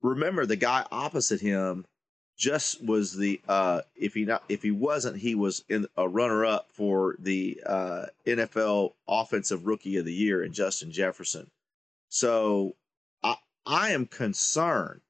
remember the guy opposite him just was the uh if he not if he wasn't he was in a runner up for the uh NFL offensive rookie of the year in Justin Jefferson. So I I am concerned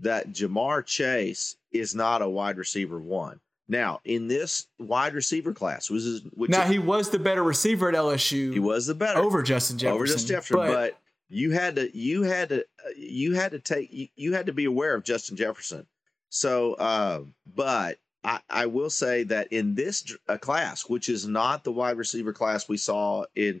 that Ja'Marr Chase is not a wide receiver one. Now, in this wide receiver class, which is which Now is- he was the better receiver at LSU he was the better over Justin Jefferson. over Justin Jefferson, but, but, you had to you had to you had to take you, you had to be aware of Justin Jefferson. So, uh, but I, I will say that in this uh, class, which is not the wide receiver class we saw in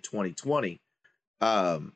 2020, um,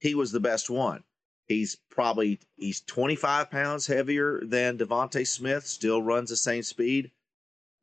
he was the best one. He's probably he's 25 pounds heavier than DeVonta Smith. Still runs the same speed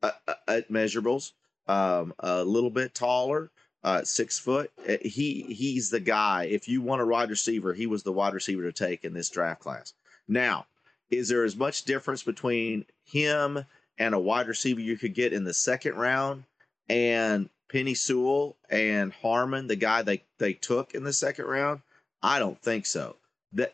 uh, uh, at measurables. Um, a little bit taller uh, six foot. Uh, He he's the guy. If you want a wide receiver, he was the wide receiver to take in this draft class. Now, is there as much difference between him and a wide receiver you could get in the second round and Penei Sewell and Harmon, the guy they they took in the second round? I don't think so. That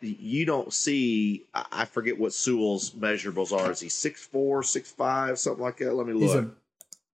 you don't see. I I forget what Sewell's measurables are. Is he six four, six five, something like that? Let me he's look. a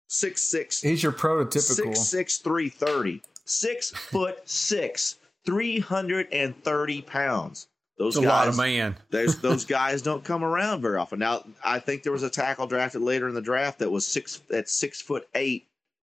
Six six he's your prototypical. Six six three thirty. Six foot six, three hundred and thirty pounds. Those It's a lot guys, of man. those those guys don't come around very often. Now, I think there was a tackle drafted later in the draft that was six at six foot eight,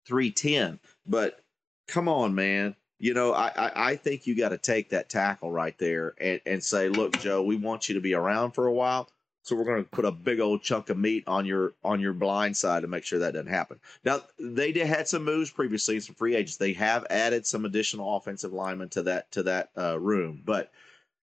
three ten. But come on, man. You know, I I, I think you got to take that tackle right there and and say, look, Joe, we want you to be around for a while. So we're going to put a big old chunk of meat on your on your blind side to make sure that doesn't happen. Now they did had some moves previously, some free agents. They have added some additional offensive linemen to that to that uh, room, but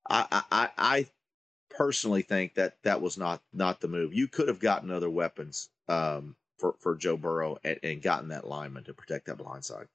I, I I personally think that that was not not the move. You could have gotten other weapons um, for for Joe Burrow and, and gotten that lineman to protect that blind side.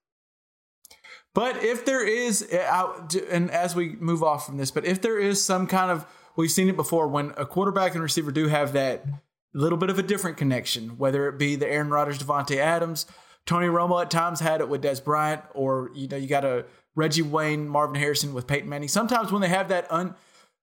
But if there is, uh, I- and as we move off from this, but if there is some kind of, we've seen it before when a quarterback and receiver do have that little bit of a different connection, whether it be the Aaron Rodgers, Davante Adams, Tony Romo at times had it with Dez Bryant, or you know you got a Reggie Wayne, Marvin Harrison with Peyton Manning. Sometimes when they have that un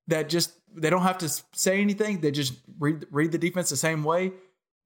that just they don't have to say anything, they just read read the defense the same way.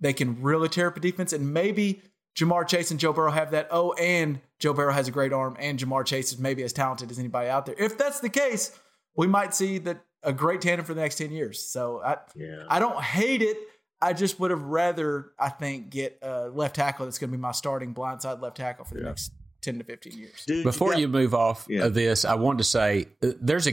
They can really tear up a defense, and maybe Ja'Marr Chase and Joe Burrow have that. Oh, and Joe Burrow has a great arm, and Ja'Marr Chase is maybe as talented as anybody out there. If that's the case, we might see that a great tandem for the next ten years. So I Yeah. I don't hate it. I just would have rather, I think, get a left tackle that's going to be my starting blindside left tackle for the next 10 to 15 years. Dude, Before got- you move off Yeah. of this, I wanted to say uh, there's a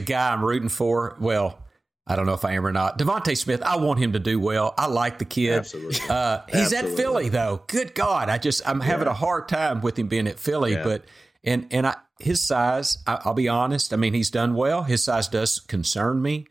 guy I'm rooting for. Well, I don't know if I am or not. DeVonta Smith, I want him to do well. I like the kid. Absolutely. Uh, he's Absolutely. at Philly though. Good God, I just I'm having a hard time with him being at Philly. Yeah. But and and I, his size, I, I'll be honest. I mean, he's done well. His size does concern me.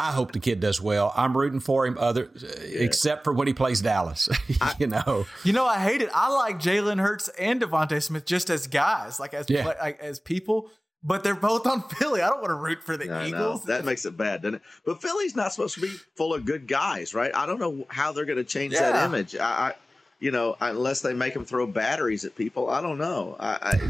I hope the kid does well. I'm rooting for him, other except for when he plays Dallas. you know, You know, I hate it. I like Jalen Hurts and DeVonta Smith just as guys, like as Yeah. like, as people, but they're both on Philly. I don't want to root for the. Eagles. That makes it bad, doesn't it? But Philly's not supposed to be full of good guys, right? I don't know how they're going to change Yeah. that image. I, I, you know, unless they make them throw batteries at people, I don't know. I, I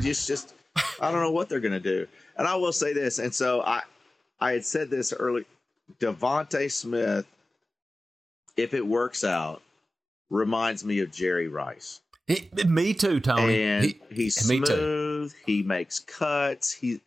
just, just, I don't know what they're going to do. And I will say this, and so I, I had said this early. DeVonta Smith, if it works out, reminds me of Jerry Rice. He- me too, Tony. and He- he's smooth. He makes cuts. He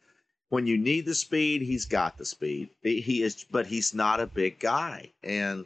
when you need the speed, he's got the speed. He he is, but he's not a big guy. And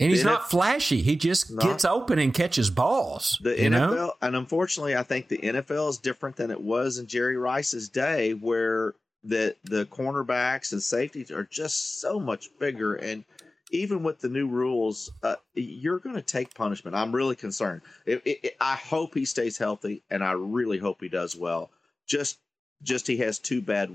And he's not flashy. He just Not- gets open and catches balls. the NFL, know? and unfortunately, I think the NFL is different than it was in Jerry Rice's day, where the the cornerbacks and safeties are just so much bigger. And even with the new rules, uh, you're going to take punishment. I'm really concerned. It, it, it- I hope he stays healthy, and I really hope he does well. Just just he has two bad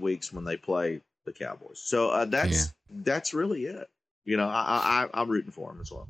weeks when they play the Cowboys. So uh, that's that's really it. You know, I, I I'm rooting for him as well.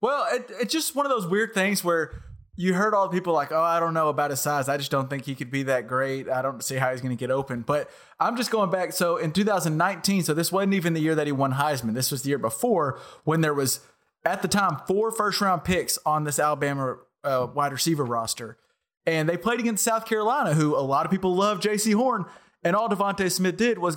Well, it, it's just one of those weird things where you heard all the people like, oh, I don't know about his size. I just don't think he could be that great. I don't see how he's going to get open. But I'm just going back. So in 2019, so this wasn't even the year that he won Heisman. This was the year before when there was, at the time, four first round picks on this Alabama uh, wide receiver roster. And they played against South Carolina, who a lot of people love Jaycee Horn. And all DeVonta Smith did was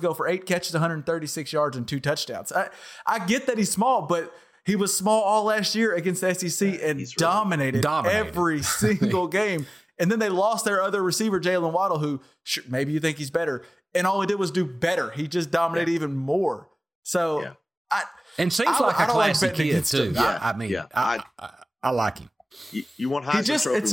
go for eight catches, 136 yards, and two touchdowns. I, I get that he's small, but he was small all last year against the SEC and he's really dominated, dominated. every single game. And then they lost their other receiver, Jaylen Waddle, who sure, maybe you think he's better. And all he did was do better. He just dominated even more. So Yeah. I, And seems I- like I a don't like classy kid too. him. Yeah. I, I mean, Yeah. I, I, I like him. You, you want he just it's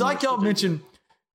like y'all mentioned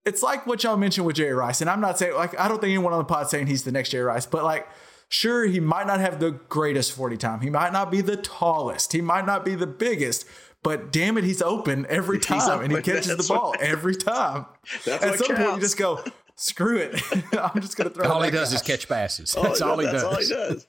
it's like what y'all mentioned with Jerry Rice and I'm not saying like I don't think anyone on the pod saying he's the next Jerry Rice but like sure he might not have the greatest 40 time he might not be the tallest he might not be the biggest but damn it he's open every He's time and he open. catches the ball what- every time at what some point you just go screw it I'm just gonna throw it. All it he back does is catch passes. That's all he that's does. all he does.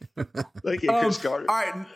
Thank you, Um, Cris Carter. All right.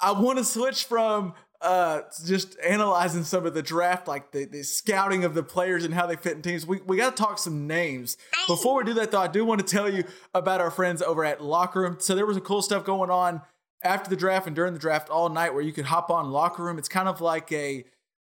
I want to switch from uh, just analyzing some of the draft, like the, the scouting of the players and how they fit in teams. We, we got to talk some names. Before we do that, though, I do want to tell you about our friends over at Locker Room. So there was a cool stuff going on after the draft and during the draft all night where you could hop on Locker Room. It's kind of like a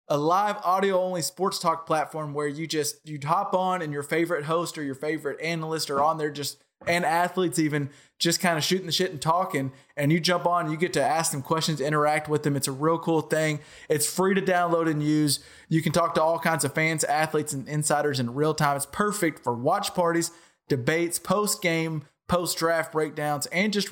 a live audio only sports talk platform where you just you'd hop on and your favorite host or your favorite analyst are on there just and athletes even just kind of shooting the shit and talking and you jump on you get to ask them questions interact with them. It's a real cool thing. It's free to download and use. You can talk to all kinds of fans athletes and insiders in real time. It's perfect for watch parties debates post game post draft breakdowns and just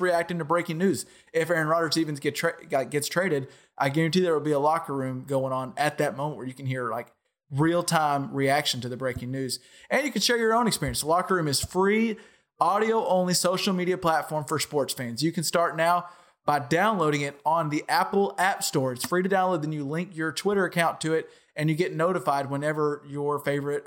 reacting to breaking news. If aaron rodgers even get tra- gets traded I guarantee there will be a locker room going on at that moment where you can hear like real time reaction to the breaking news. And you can share your own experience. The locker room is free, audio only social media platform for sports fans. You can start now by downloading it on the Apple App Store. It's free to download, then you link your Twitter account to it and you get notified whenever your favorite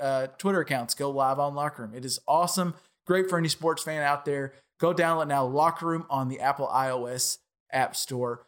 uh, Twitter accounts go live on Locker Room. It is awesome. Great for any sports fan out there. Go download now Locker Room on the Apple iOS App Store.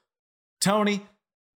Tony,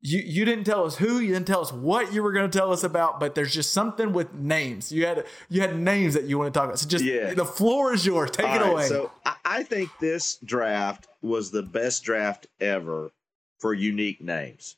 you you didn't tell us who, you didn't tell us what you were going to tell us about, but there's just something with names. You had you had names that you want to talk about. So just Yeah. the floor is yours. Take All it right, away. So I, think this draft was the best draft ever for unique names.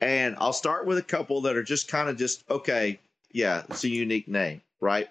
And I'll start with a couple that are just kind of just okay. Yeah, it's a unique name, right?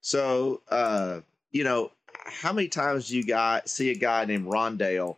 So, uh, you know, how many times do you guys see a guy named Rondale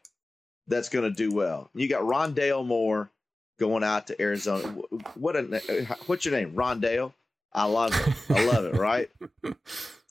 that's going to do well? You got Rondale Moore going out to Arizona. What a uh, what's your name? Rondale. I love it. I love it. Right.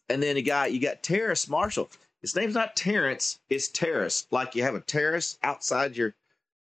And then you got you got Terrace Marshall. His name's not Terrence. It's Terrace. Like you have a terrace outside your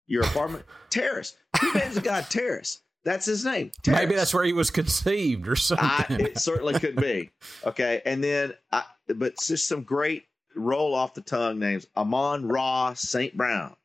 your apartment. Terrace. Who names a guy Terrace? That's his name. Terrace. Maybe that's where he was conceived or something. I, it certainly could be. Okay, and then, I, but just some great roll off the tongue names: Amon Ra St. Brown.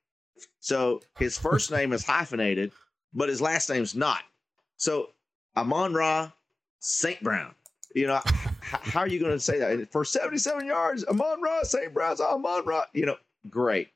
So his first name is hyphenated, but his last name's not. So Amon Ra St. Brown. You know, how are you going to say that? And for 77 yards, Amon Ra St. Brown's Amon Ra. You know, great.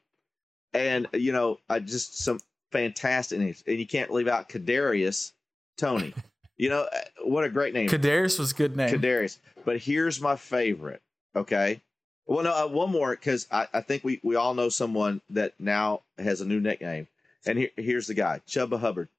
And you know, I just some fantastic names, and you can't leave out Kadarius Toney. You know, uh, what a great name. Kadarius was a good name. Kadarius. But here's my favorite. Okay. Well, no, uh, one more because I, I think we, we all know someone that now has a new nickname. And here, here's the guy, Chuba Hubbard.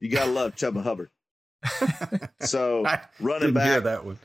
You gotta love Chuba Hubbard. So I running didn't hear back, that one.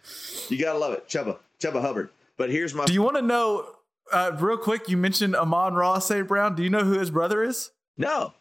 you gotta love it, Chuba Chuba Hubbard. But here's my Do you want to know, uh, real quick? You mentioned Amon Ross St. Brown. Do you know who his brother is? no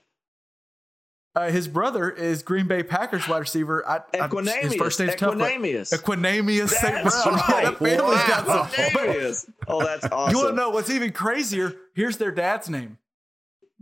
Uh, his brother is Green Bay Packers wide receiver. I, I, Equanimeous. his first name's tough. but- Equanimeous. Equanimeous St. Brown. Yeah, right. that family's got Wow. some. Equanimeous. Oh, that's awesome. You want to know what's even crazier? Here's their dad's name,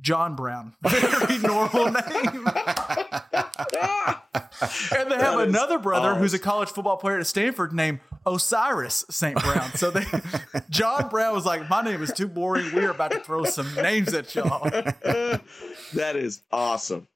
John Brown. Very normal name. and they have That another brother who's a college football player at Stanford named Osiris St. Brown. So they, John Brown was like, "My name is too boring. We are about to throw some names at y'all." that is awesome.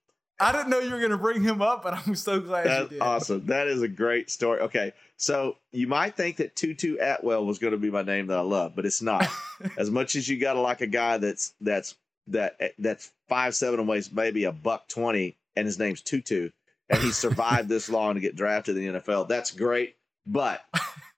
I didn't know you were going to bring him up, but I'm so glad you did. awesome. That is a great story. Okay, so you might think that Tutu Atwell was going to be my name that I love, but it's not. as much as you got to like a guy that's that's that that's five seven and weighs maybe a buck twenty, and his name's Tutu, and he survived this long to get drafted in the NFL. That's great. But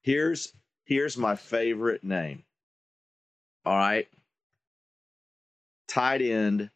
here's here's my favorite name. All right, tight end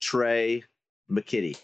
Trey McKitty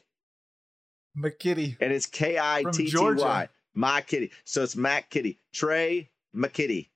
McKitty. and it's K I T T Y. My kitty. So it's Mac Kitty. Trey McKitty.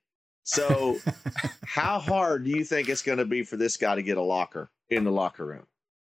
So how hard do you think it's going to be for this guy to get a locker in the locker room?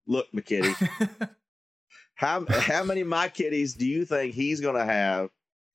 Look, McKitty. how how many my kitties do you think he's going to have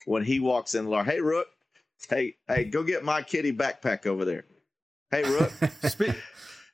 when he walks in the locker? Hey, Rook. Hey, hey, go get my kitty backpack over there. Hey, Rook. Spe-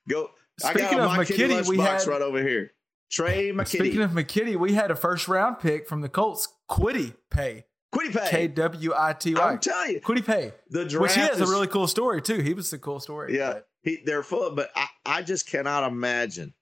Go. I Speaking got of my kitty McKitty, we lunchbox had- right over here. Trey McKitty. Speaking of McKitty, we had a first round pick from the Colts, Kwity Paye. Kwity Paye. K W I T Y. I'm telling you, Kwity Paye. the draft Which he has is- a really cool story too. He was a cool story. Yeah, he, they're full of, but I, I just cannot imagine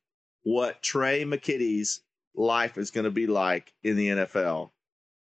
what Trey McKitty's life is going to be like in the NFL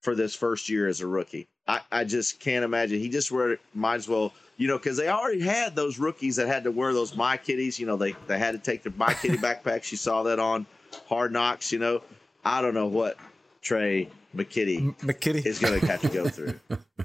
for this first year as a rookie. I, I just can't imagine. He just wear, might as well, you know, because they already had those rookies that had to wear those My Kitties. You know, they, they had to take their My Kitty backpacks. You saw that on Hard Knocks, you know. I don't know what Trey McKitty McKitty. is going to have to go through.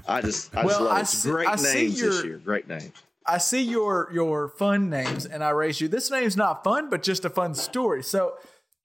I just, I just love I it. It's see- great I see names this year. Great names. I see your your fun names, and I raise you. This name's not fun, but just a fun story. So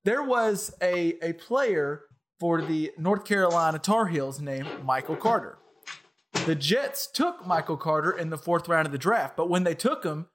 there was a a player for the North Carolina Tar Heels named Michael Carter. The Jets took Michael Carter in the fourth round of the draft, but when they took him,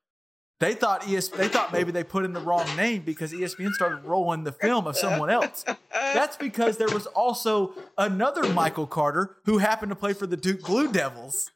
they thought ES they thought maybe they put in the wrong name because ESPN started rolling the film of someone else. That's because there was also another Michael Carter who happened to play for the Duke Blue Devils.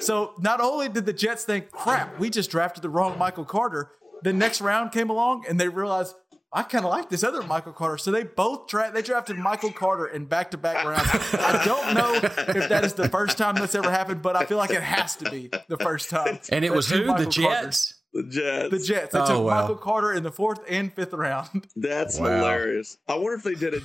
So not only did the Jets think, crap, we just drafted the wrong Michael Carter, the next round came along and they realized, I kind of like this other Michael Carter. So they both dra- they drafted Michael Carter in back to back rounds. I don't know if that is the first time that's ever happened, but I feel like it has to be the first time. And it was who? The Michael Carters- Jets? The Jets. The Jets. They Oh, took wow. Michael Carter in the fourth and fifth round. That's Wow. hilarious. I wonder if they did it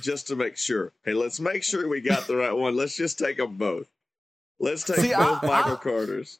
just to make sure. Hey, let's make sure we got the right one. Let's just take them both. Let's take See, both I- Michael I- Carters.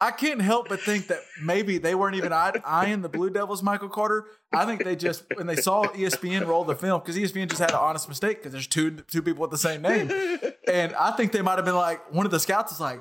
I can't help but think that maybe they weren't even eye- eyeing the Blue Devils Michael Carter. I think they just when they saw ESPN roll the film because ESPN just had an honest mistake because there's two two people with the same name, and I think they might have been like one of the scouts is like,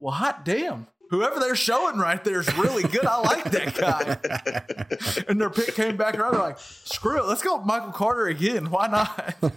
"Well, hot damn, whoever they're showing right there is really good. I like that guy. and their pick came back around. They're like, screw it, let's go with Michael Carter again. Why not? so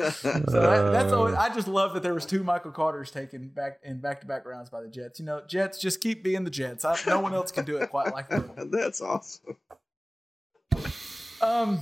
that, that's always, I just love that there was two Michael Carters taken back in back to back rounds by the Jets. You know, Jets just keep being the Jets. I, no one else can do it quite like them. That's awesome. Um,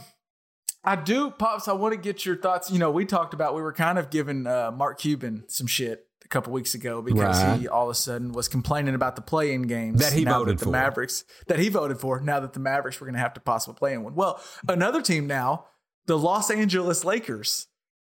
I do, pops. I want to get your thoughts. You know, we talked about we were kind of giving uh, Mark Cuban some shit couple weeks ago because Right. he all of a sudden was complaining about the play-in games That he voted the for. Mavericks that he voted for. Now that the Mavericks were going to have to possibly play in one. Well, another team now, the Los Angeles Lakers,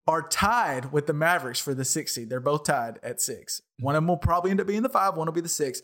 are tied with the Mavericks for the six seed. They're both tied at six. One of them will probably end up being the five. One will be the six.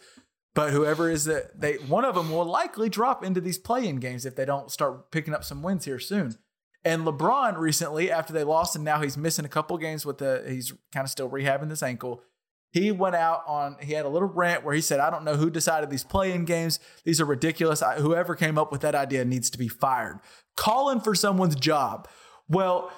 But whoever is that, they one of them will likely drop into these play-in games if they don't start picking up some wins here soon. And LeBron recently, after they lost, and now he's missing a couple games with the he's kind of still rehabbing this ankle. He went out on he had a little rant where he said, "I don't know who decided these play-in games. These are ridiculous. I, whoever came up with that idea needs to be fired." Calling for someone's job. Well,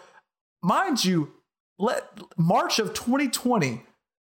mind you, let March of 2020,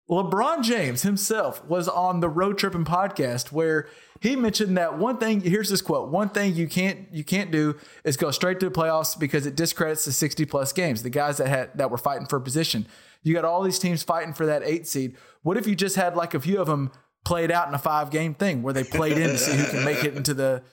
LeBron James himself was on the Road Tripping podcast where he mentioned that one thing. Here's this quote: "One thing you can't you can't do is go straight to the playoffs because it discredits the 60 plus games. The guys that had that were fighting for position. You got all these teams fighting for that eight seed. What if you just had like a few of them played out in a five game thing where they played in to see who can make it into the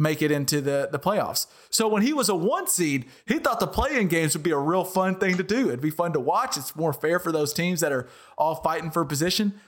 make it into the, the playoffs. So when he was a one seed, he thought the play-in games would be a real fun thing to do. It'd be fun to watch. It's more fair for those teams that are all fighting for position.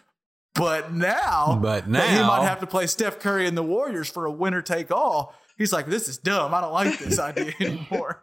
But now, But now he might have to play Steph Curry and the Warriors for a winner take all. He's like, this is dumb. I don't like this idea anymore.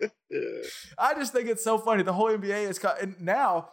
I just think it's so funny. The whole NBA is cut, and now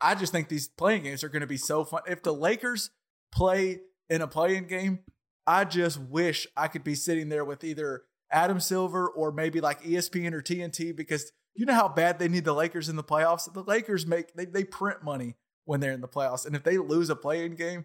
I just think these playing games are going to be so fun. If the Lakers play in a playing game, I just wish I could be sitting there with either Adam Silver or maybe like ESPN or TNT because you know how bad they need the Lakers in the playoffs. The Lakers make they, they print money when they're in the playoffs, and if they lose a playing game,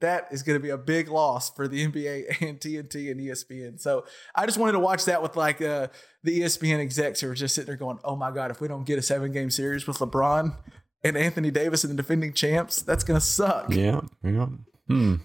that is going to be a big loss for the NBA and TNT and ESPN. So I just wanted to watch that with like uh, the ESPN execs who are just sitting there going, "Oh my god, if we don't get a seven game series with LeBron and Anthony Davis and the defending champs, that's going to suck." Yeah, yeah. Hmm.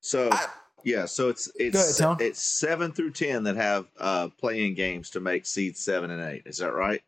So I- yeah, so it's Go ahead, it's it's seven through ten that have uh playing games to make seeds seven and eight. Is that right?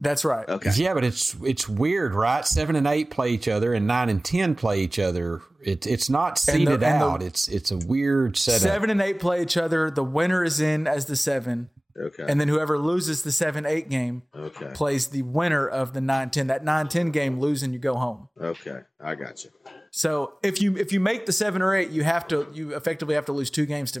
That's right. Okay. Yeah, but it's it's weird, right? Seven and eight play each other, and nine and ten play each other. It's it's not And the- seeded and the- out. it's it's a weird setup. Seven and eight play each other. The winner is in as the seven, Okay. and then whoever loses the seven eight game okay. plays the winner of the nine ten. That nine ten game, losing, you go home. Okay. I got you. So if you if you make the seven or eight, you have to you effectively have to lose two games to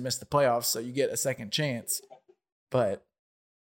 miss the playoffs, so you get a second chance. But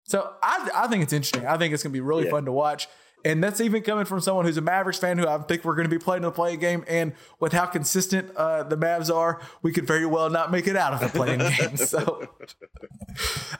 so I I think it's interesting. I think it's gonna be really Yeah. fun to watch. And that's even coming from someone who's a Mavericks fan who I think we're going to be playing in the play game. And with how consistent uh, the Mavs are, we could very well not make it out of the playing game. So,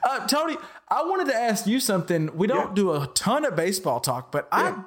uh, Tony, I wanted to ask you something. We don't Yeah. do a ton of baseball talk, but I Yeah.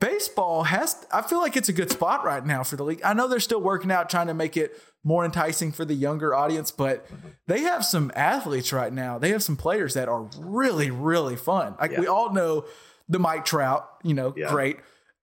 Baseball has I feel like it's a good spot right now for the league. I know they're still working out trying to make it more enticing for the younger audience, but they have some athletes right now. They have some players that are really really fun. Like we all know the Mike Trout, you know, Yeah. great.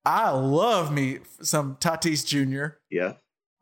I love me some Tatis Jr. Yeah.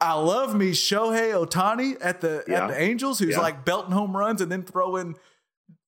I love me Shohei Ohtani at the Yeah. at the Angels, who's Yeah. like belting home runs and then throwing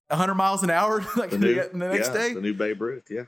100 miles an hour like The the, new, the next yeah, day The new Babe Ruth. Yeah.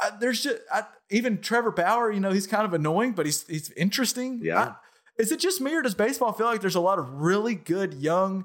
I, there's just I, even Trevor Bauer. You know, he's kind of annoying, but he's he's interesting. Yeah. I- is it just me or does baseball feel like there's a lot of really good young,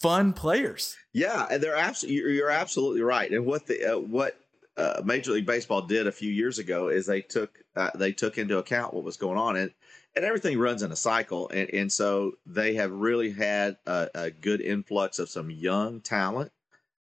fun players? Yeah, and they're absolutely you're, absolutely right. And what the uh, what uh, Major League Baseball did a few years ago is they took uh, they took into account what was going on and and everything runs in a cycle and and so they have really had a, a good influx of some young talent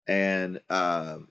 and um,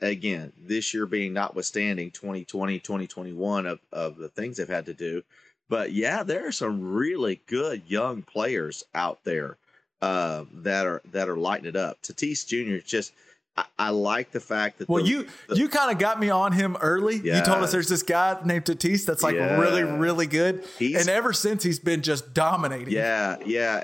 again this year being notwithstanding 2020 2021 of, of the things they've had to do but yeah there are some really good young players out there uh, that are that are lighting it up. Tatis Jr. is just I, I like the fact that Well, the- you the- you kind of got me on him early. You told us there's this guy named Tatis that's like Yeah. really really good, He's- and ever since he's been just dominating. yeah yeah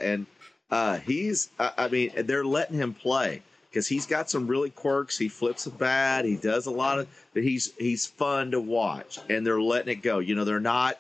and uh, he's I, I mean they're letting him play because he's got some really quirks. He flips the bat. He does a lot of. But he's he's fun to watch, and they're letting it go. You know they're not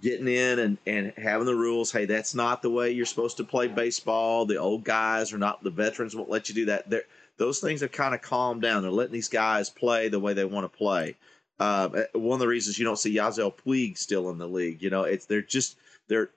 getting in and, and having the rules. Hey, that's not the way you're supposed to play baseball. The old guys are not the veterans won't let you do that. They're, those things have kind of calmed down. They're letting these guys play the way they want to play. Uh, one of the reasons you don't see Yasiel Puig still in the league, you know, it's they're just they're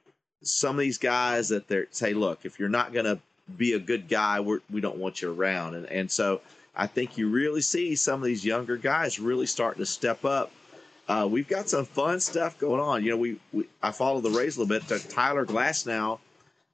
some of these guys that they're say, look, if you're not to be a good guy, we're, we don't want you around, and and so I think you really see some of these younger guys really starting to step up. Uh, we've got some fun stuff going on. You know, we, we I follow the Rays a little bit. Tyler Glasnow.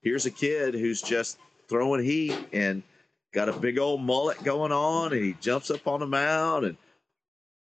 here's a kid who's just throwing heat and got a big old mullet going on, and he jumps up on the mound and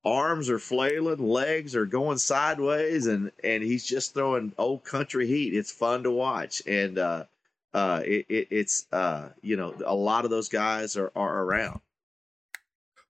arms are flailing, legs are going sideways, and and he's just throwing old country heat. It's fun to watch, and uh, uh, it, it, it's uh, you know a lot of those guys are are around.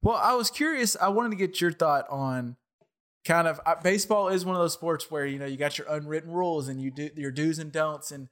Well, I was curious. I wanted to get your thought on kind of uh, baseball is one of those sports where you know you got your unwritten rules and you do your do's and don'ts. And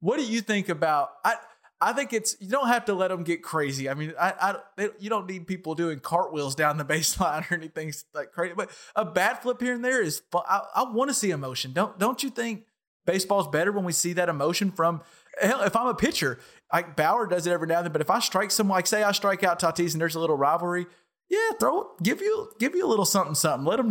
what do you think about? I I think it's you don't have to let them get crazy. I mean, I, I they, you don't need people doing cartwheels down the baseline or anything like crazy. But a bat flip here and there is. I, I want to see emotion. Don't don't you think baseball's better when we see that emotion from? Hell, if I'm a pitcher, like Bauer does it every now and then. But if I strike someone, like say I strike out Tatis and there's a little rivalry, yeah, throw give you give you a little something something. Let them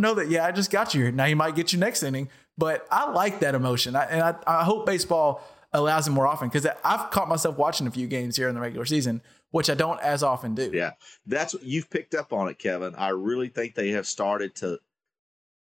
know that yeah, I just got you. Now you might get you next inning. But I like that emotion, I, and I, I hope baseball allows it more often because I've caught myself watching a few games here in the regular season, which I don't as often do. Yeah, that's what you've picked up on it, Kevin. I really think they have started to.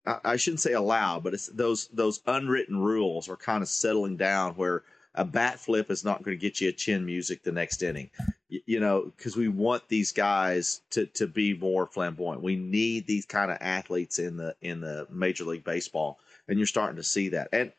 I, shouldn't say allow, but it's those those unwritten rules are kind of settling down where a bat flip is not going to get you a chin music the next inning. You, you know, because we want these guys to to be more flamboyant. We need these kind of athletes in the in the Major League Baseball, and you're starting to see that. And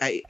I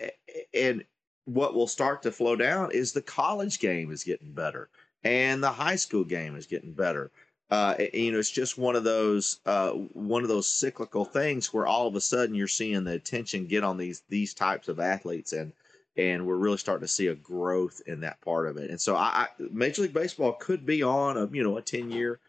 and what will start to flow down is the college game is getting better and the high school game is getting better. Uh, you know, it's just one of those uh, one of those cyclical things where all of a sudden you're seeing the attention get on these these types of athletes, and and we're really starting to see a growth in that part of it. And so, I, I Major League Baseball could be on a you know a ten year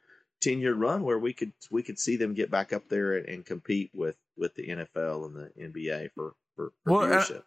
ten year run where we could we could see them get back up there and, and compete with with the NFL and the NBA for for, for well, viewership. Uh,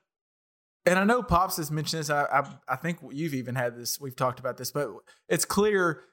and I know Pops has mentioned this. I, I, I think you've even had this. We've talked about this, but it's clear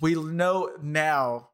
we know now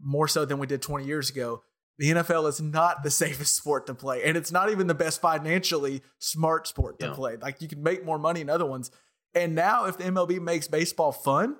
more so than we did 20 years ago. The NFL is not the safest sport to play, and it's not even the best financially smart sport to No. play. Like you can make more money in other ones. And now, if the MLB makes baseball fun,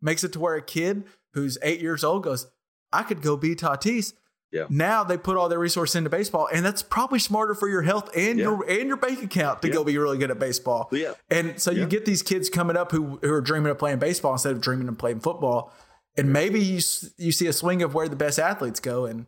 makes it to where a kid who's eight years old goes, "I could go be Tatis." Yeah. Now they put all their resources into baseball, and that's probably smarter for your health and Yeah. your and your bank account to Yeah. go be really good at baseball. Yeah. And so you get these kids coming up who, who are dreaming of playing baseball instead of dreaming of playing football. And maybe you you see a swing of where the best athletes go. And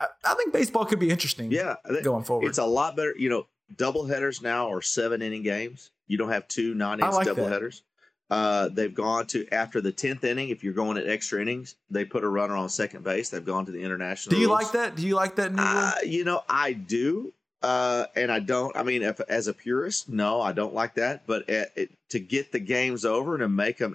I, I think baseball could be interesting. Yeah, going forward. it's a lot better. You know, double headers now are seven inning games. You don't have two nine innings like double that. headers. Uh, they've gone to after the tenth inning. If you're going at extra innings, they put a runner on second base. They've gone to the international. Do you rules. like that? Do you like that new? Uh, you know, I do, uh, and I don't. I mean, if, as a purist, no, I don't like that. But it, it, to get the games over and to make them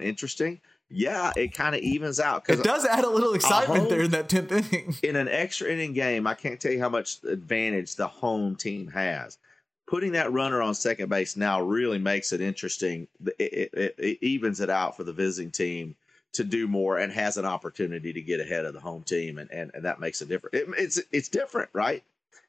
interesting, yeah, it kind of evens out. It does add a little excitement home- there in that tenth inning. in an extra inning game, I can't tell you how much advantage the home team has. Putting that runner on second base now really makes it interesting. It, it, it, evens it out for the visiting team to do more and has an opportunity to get ahead of the home team, and, and, and that makes a difference. It, it's it's different, right?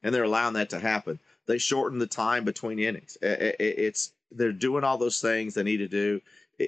And they're allowing that to happen. They shorten the time between innings. It- it- it's they're doing all those things they need to do.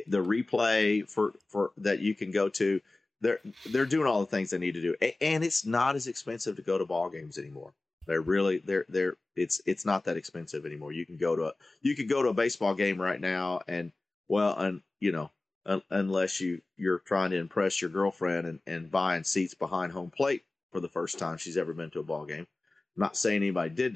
The replay for for that you can go to they're they're doing all the things they need to do, and it's not as expensive to go to ball games anymore. They're really they're they're it's it's not that expensive anymore. You can go to a you could go to a baseball game right now, and well, and you know, un, unless you you're trying to impress your girlfriend and and buying seats behind home plate for the first time she's ever been to a ball game. I'm not saying anybody did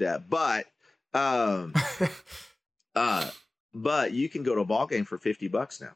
that, but um, uh, but you can go to a ball game for fifty bucks now,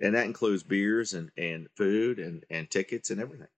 and that includes beers and and food and and tickets and everything.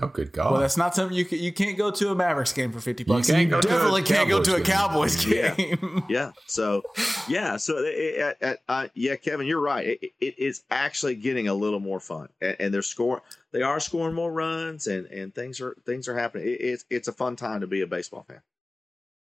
Oh, good God. Well, that's not something you can, you can't go to a Mavericks game for fifty bucks. can't and go definitely can't go to a Cowboys Cowboys game. game. Yeah. So, yeah. So, it, it, it, uh, yeah, Kevin, you're right. It, it is actually getting a little more fun, and, and they're scoring. They are scoring more runs, and and things are things are happening. It, it's it's a fun time to be a baseball fan.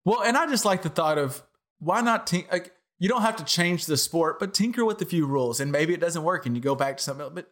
Well, and I just like the thought of why not tink- like you don't have to change the sport, but tinker with a few rules, and maybe it doesn't work, and you go back to something. Else. But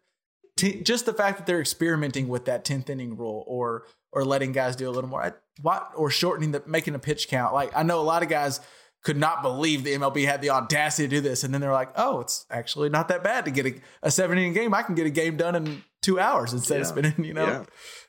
t- just the fact that they're experimenting with that tenth inning rule, or or letting guys do a little more, I, what, or shortening the making a pitch count. Like I know a lot of guys could not believe the MLB had the audacity to do this, and then they're like, "Oh, it's actually not that bad to get a, a seven inning game. I can get a game done in two hours instead Yeah. of spending you know Yeah.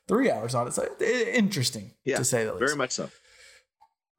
three hours on it." So i- interesting Yeah, to say the least. Very much so.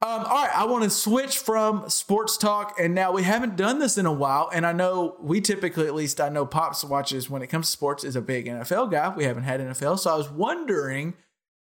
Um, all right, I want to switch from sports talk, and now we haven't done this in a while, and I know we typically, at least I know Pops watches when it comes to sports, is a big NFL guy. We haven't had NFL, so I was wondering,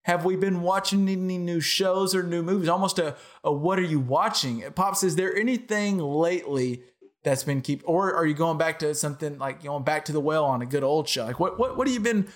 have we been watching any new shows or new movies? Almost a, a what are you watching? Pops, is there anything lately that's been keep, or are you going back to something like going back to the well on a good old show? Like what what what have you been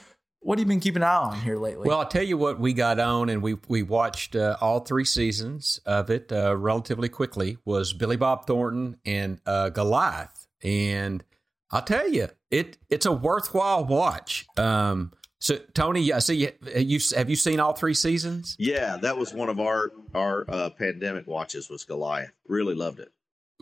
what have you been keeping an eye on here lately? Well, I'll tell you what we got on, and we we watched uh, all three seasons of it uh, relatively quickly. Was Billy Bob Thornton and uh, Goliath, and I'll tell you, it it's a worthwhile watch. Um, so Tony, I see you. You have you seen all three seasons? Yeah, that was one of our our uh, pandemic watches. Was Goliath. Really loved it.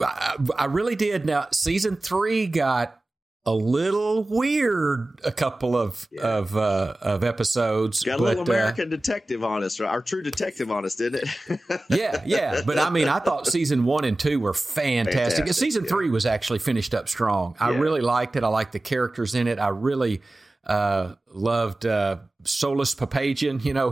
I, I really did. Now, season three got a little weird. A couple of Yeah. of uh, of episodes. Got a little but, uh, American detective on us, our true detective on us, didn't it? yeah, yeah. But I mean, I thought season one and two were fantastic. Fantastic, season yeah. three was actually finished up strong. I Yeah. really liked it. I liked the characters in it. I really uh, loved uh, Solis Papagian. You know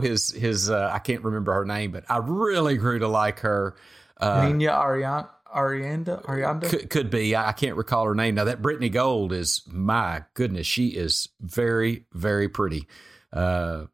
his his. Uh, I can't remember her name, but I really grew to like her. Uh, Nina Arian Arianda Arianda. could, could be. I I can't recall her name now. That Brittany Gold is my goodness. She is very very pretty. Uh,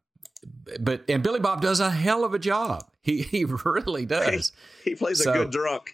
but and Billy Bob does a hell of a job. He he really does. he plays So- a good drunk.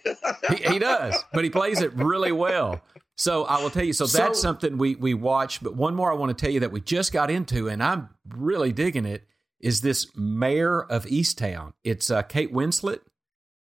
he, he does, but he plays it really well. So I will tell you. So, So- that's something we we watch. But one more I want to tell you that we just got into, and I'm really digging it. Is this Mare of Easttown? It's uh, Kate Winslet.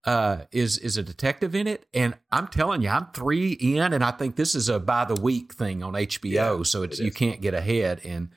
Uh, is is a detective in it, and I'm telling you, I'm three in, and I think this is a by the week thing on HBO, Yeah, so it's it you can't get ahead, and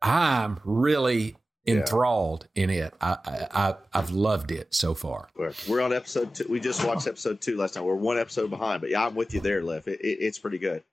I'm really enthralled in it. I, I, I I've loved it so far. We're, on episode two. We just watched episode two last night. We're one episode behind, but yeah, I'm with you there, Lev. It, it, it's pretty good.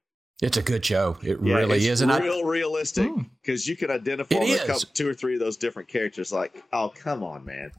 It's a good show. It Yeah, really is, and I, real realistic Mm. because you can identify couple, two or three of those different characters. Like, oh, come on, man.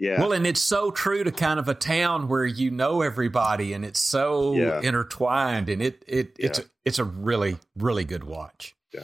Yeah, Well, and it's so true to kind of a town where you know everybody, and it's so Yeah. intertwined, and it it it's Yeah. it's a really really good watch. Yeah.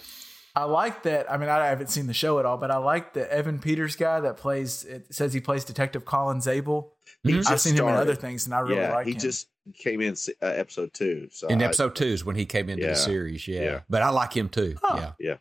I like that. I mean, I haven't seen the show at all, but I like the Evan Peters guy that plays. It says he plays Detective Colin Zabel. He Mhm. just I've seen him in other things, and I really yeah, like he him. just came in uh, episode two. So In I- episode two is when he came into Yeah. the series, yeah. Yeah. But I like him too. Huh. Yeah,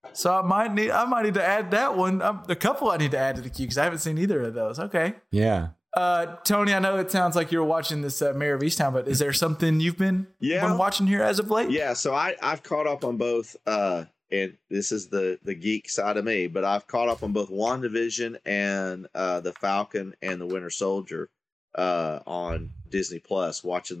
so I might need. I might need to add that one. Um, the couple I need to add to the queue because I haven't seen either of those. Okay. yeah. Uh, Tony, I know it sounds like you're watching this uh, Mare of Easttown, but is there something you've been Yeah. been watching here as of late? Yeah, so I I've caught up on both uh and this is the the geek side of me, but I've caught up on both WandaVision and uh the Falcon and the Winter Soldier uh on Disney Plus watching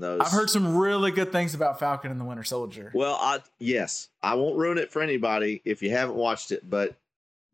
those. I've heard some really good things about Falcon and the Winter Soldier. Well, I yes, I won't ruin it for anybody if you haven't watched it, but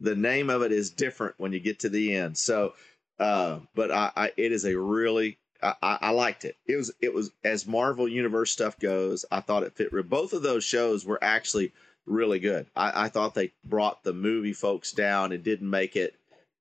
the name of it is different when you get to the end. So, uh, but I, I it is a really I, I I liked it. It was it was as Marvel Universe stuff goes. I thought it fit. Both of those shows were actually really good. I, I thought they brought the movie folks down and didn't make it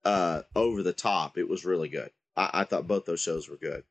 uh, over the top. It was really good. I, I thought both those shows were good.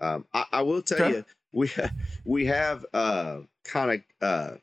Um, I, I will tell Okay. you, we we have uh, kind of uh,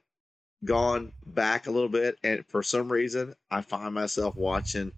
gone back a little bit, and for some reason, I find myself watching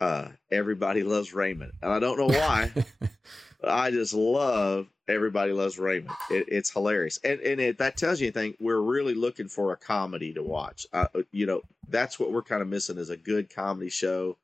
uh, Everybody Loves Raymond, and I don't know why. but I just love Everybody Loves Raymond. It, it's hilarious, and and if that tells you anything, we're really looking for a comedy to watch. Uh, you know, that's what we're kind of missing is a good comedy show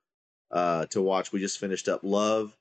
uh, to watch. We just finished up Love,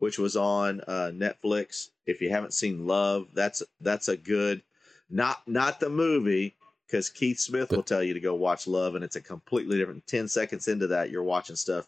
which was on uh, Netflix. If you haven't seen Love, that's that's a good not not the movie because Keith Smith will tell you to go watch Love, and it's a completely different. Ten seconds into that, you're watching stuff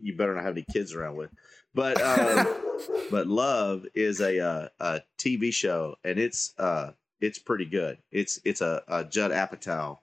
you better not have any kids around with. But uh, but Love is a, uh, a TV show, and it's uh it's pretty good. It's it's a, a Judd Apatow.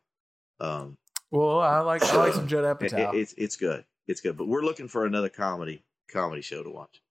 Um, well, I like I like some Judd it- Apatow. it- it's it's good. It's good. But we're looking for another comedy comedy show to watch.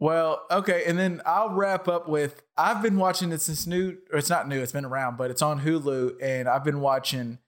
Well, okay, and then I'll wrap up with I've been watching it since new or it's not new, it's been around, but it's on Hulu and I've been watching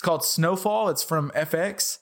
it's called Snowfall. It's from FX.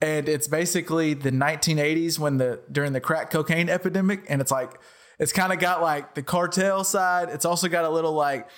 And it's basically the 1980s when the during the crack cocaine epidemic and it's like it's kind of got like the cartel side. It's also got a little like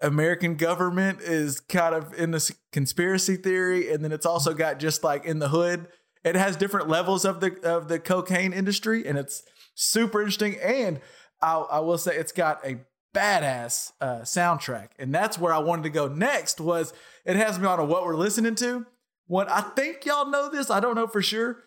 American government is kind of in this conspiracy theory and then it's also got just like in the hood. It has different levels of the of the cocaine industry and it's super interesting. And I, I will say it's got a badass uh, soundtrack, and that's where I wanted to go next. Was it has me on a what we're listening to? What I think y'all know this, I don't know for sure.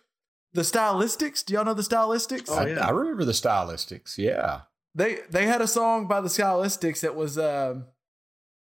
The Stylistics, do y'all know the Stylistics? Oh, I, yeah. I remember the stylistics. Yeah. They they had a song by the Stylistics that was um,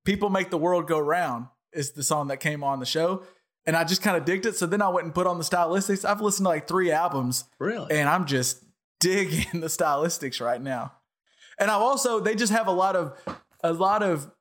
"People Make the World Go Round" is the song that came on the show, and I just kind of digged it. So then I went and put on the Stylistics. I've listened to like three albums, Really? and I'm just digging the stylistics right now. And I've also they just have a lot of a lot of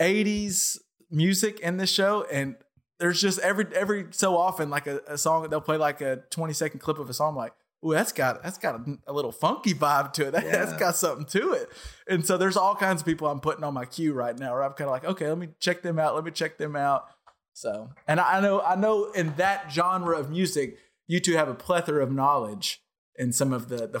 80s music in this show and there's just every every so often like a, a song they'll play like a 20 second clip of a song like Ooh, that's got that's got a, a little funky vibe to it. That, has Yeah. got something to it. And so there's all kinds of people I'm putting on my queue right now. Where I'm kind of like, okay, let me check them out. Let me check them out. So, and I I know I know in that genre of music, you two have a plethora of knowledge in some of the the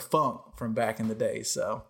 funk from back in the day. So,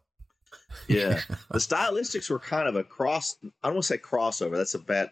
Yeah, the stylistics were kind of a cross. I don't want to say crossover. That's a bad.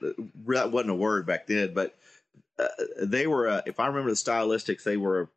That wasn't a word back then, but uh, they were. Uh, if I remember the stylistics, they were a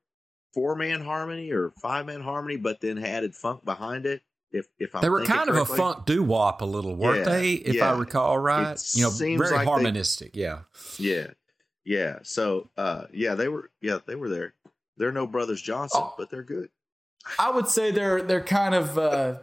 four man harmony or five man harmony, but then added funk behind it. If if I'm they were thinking kind of a funk doo wop a little, weren't Yeah, they? If yeah. I recall right. It you know, seems very like they- harmonistic. Yeah. Yeah, yeah. So uh, yeah, they were. Yeah, they were there. They're no Brothers Johnson, Oh. but they're good. I would say they're they're kind of uh,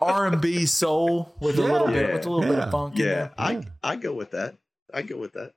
R and B soul with a little bit Yeah. with a little bit of funk in Yeah, there. I I go with that. I go with that.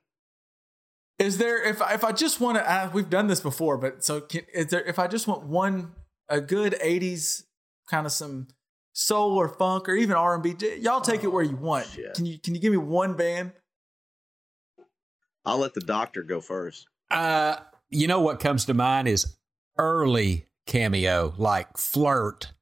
Is there if I- if I just want to? Uh, we've done this before, but so can, is there? If I just want one a good '80s kind of some soul or funk or even R and B, y'all take it where you want. shit. Can you can you give me one band? I'll let the doctor go first. Uh, you know what comes to mind is early cameo, like Flirt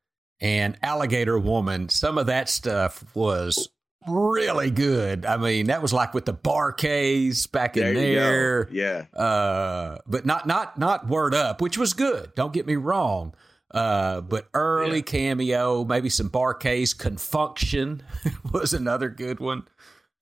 and Alligator Woman. Some of that stuff was really good. I mean, that was like with the Bar-Kays back in there. Yeah. Uh, but not not not Word Up, which was good. Don't get me wrong. Uh, but early Yeah. cameo, maybe some Bar-Kays. Confunction was another good one.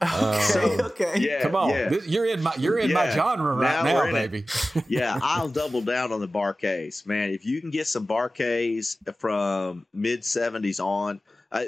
Okay, Um, okay. Yeah. Come on, Yeah. This- you're in my you're in my genre right Now now, we're in it. baby. yeah, I'll double down on the Bar-Kays, man. If you can get some Bar-Kays from mid '70s on, I,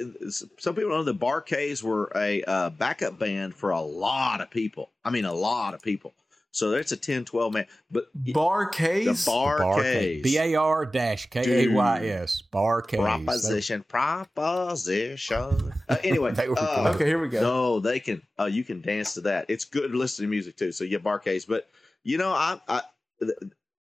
some people know the Bar-Kays were a uh, backup band for a lot of people. I mean, a lot of people. So that's a 10, 12 man, but Bar case, the case. Bar-Kays, B A R dash K A Y S. Bar-Kays. proposition, proposition. Uh, anyway, uh, okay, here we go. No, they can. Uh, you can dance to that. It's good listening to music too. So yeah, Bar-Kays. But you know, I, I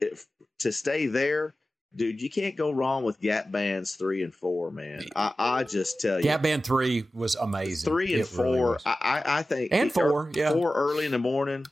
if, to stay there, dude, you can't go wrong with Gap Bands three and four, man. I, I just tell you, Gap Band three was amazing. three and It four. was. I, I, I think And er- four, yeah. four early in the morning.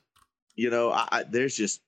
You know, I, I there's just.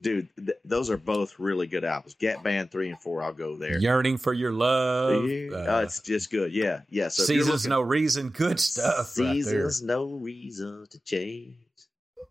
Dude, th- those are both really good albums. Gap Band three and four, I'll go there. Yearning for your love. Yeah, uh, uh, it's just good. Yeah, yeah. So Seasons looking- no reason. Good stuff. right. Seasons, no reason to change.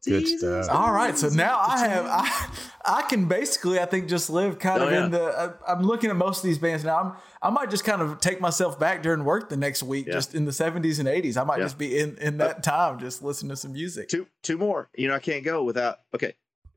Good stuff. All right, so now I have. I I can basically I think just live kind Oh, of yeah. in the I, I'm looking at most of these bands now. I'm I might just kind of take myself back during work the next week, Yeah. just in the 70s and 80s. I might Yeah. just be in in that time just listening to some music. two two more. You know, I can't go without. Okay,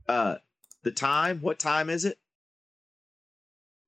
uh, the time. What time is it?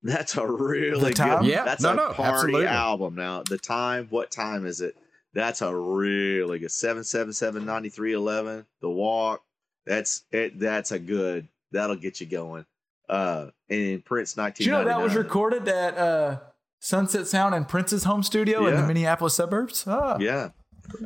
That's a really Time? good. Yeah, that's no, a no, party absolutely. album. Now, the time. What time is it? That's a really good. Seven seven seven ninety three eleven. The walk. That's it. That's a good. That'll get you going. Uh, and Prince Do nineteen. you know that was recorded at uh, Sunset Sound and Prince's home studio in the Minneapolis suburbs? Ah. Yeah,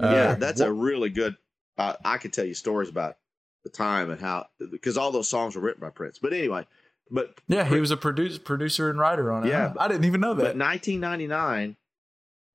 Uh, yeah. That's a really good. Uh, I could tell you stories about the time and how because all those songs were written by Prince. But anyway, but Yeah, he was a producer, producer and writer on it. Yeah, Huh. I didn't even know that. but that. 1999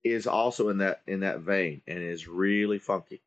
is also in that in that vein and is really funky.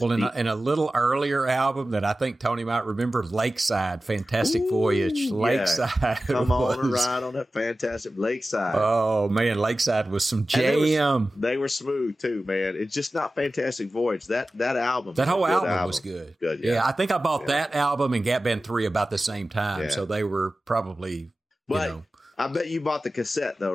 Well, in a, in a little earlier album that I think Tony might remember, Lakeside, Fantastic Voyage, Ooh, yeah. Lakeside. come on and ride on that fantastic Lakeside. Oh man, Lakeside was some And it was- jam. they were smooth too, man. It's just not Fantastic Voyage. That that album, That whole good album, was good. Good, yeah. yeah. I think I bought Yeah. that album and Gap Band Three about the same time, Yeah. so they were probably. But you know, I bet you bought the cassette though,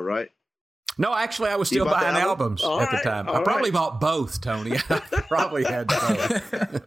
right? No, actually, I was still buying album? albums All at right, the time. I probably right. bought both, Tony. I probably had both.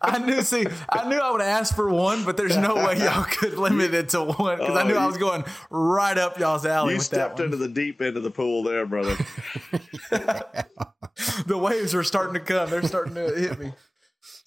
I knew. See, I knew I would ask for one, but there's no way y'all could limit it to one because I Oh, knew I was going right up y'all's alley you with that stepped into the deep end of the pool there, brother. the waves are starting to come. They're starting to hit me.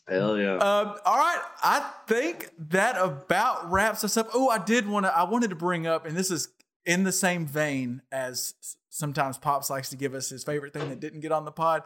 Hell yeah. Um, all right, I think that about wraps us up. Oh, I did want to. I wanted to bring up, and this is in the same vein as sometimes Pops likes to give us his favorite thing that didn't get on the pod.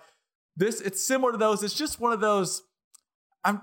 This it's similar to those. It's just one of those. I'm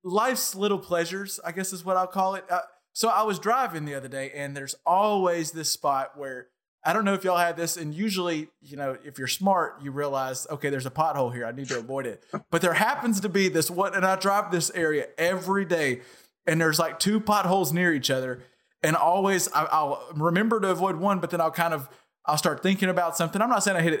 life's little pleasures, I guess is what I'll call it. Uh, so I was driving the other day, and there's always this spot where I don't know if y'all had this, and usually, you know, if you're smart, you realize, okay, there's a pothole here. I need to avoid it. But there happens to be this one, and I drive this area every day, and there's like two potholes near each other, and always I, I'll remember to avoid one, but then I'll kind of I'll start thinking about something. I'm not saying I hit it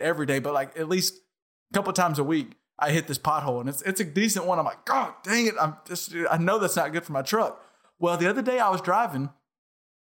every day, but like at least a couple times a week, I hit this pothole, and it's it's a decent one. I'm like, God dang it! I'm just I know that's not good for my truck. Well, the other day I was driving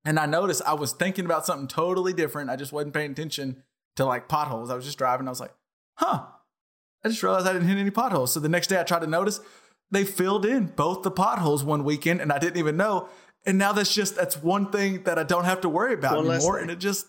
and I noticed I was thinking about something totally different. I just wasn't paying attention to like potholes. I was just driving. I was like, huh. I just realized I didn't hit any potholes. So the next day I tried to notice they filled in both the potholes one weekend and I didn't even know. And now that's just that's one thing that I don't have to worry about One anymore. And it just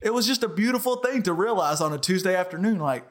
it was just a beautiful thing to realize on a Tuesday afternoon, like,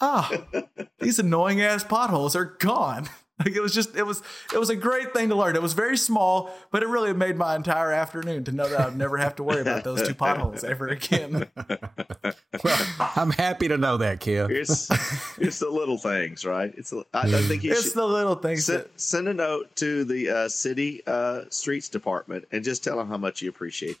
ah, these annoying ass potholes are gone. Like it was just it was it was a great thing to learn. It was very small, but it really made my entire afternoon to know that I'd never have to worry about those two potholes ever again. well, I'm happy to know that, Kev. It's it's the little things, right? It's a, I, I think you It's should the little things send, that send a note to the uh, city uh, streets department and just tell them how much you appreciate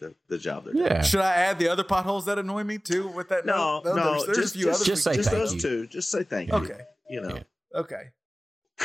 the, the job they're doing. Yeah. should I add the other potholes that annoy me too with that? No, note? no, there's, there's just, a few just, other just say just thank those you. two. Just say thank you. Okay. You know. Yeah. Okay.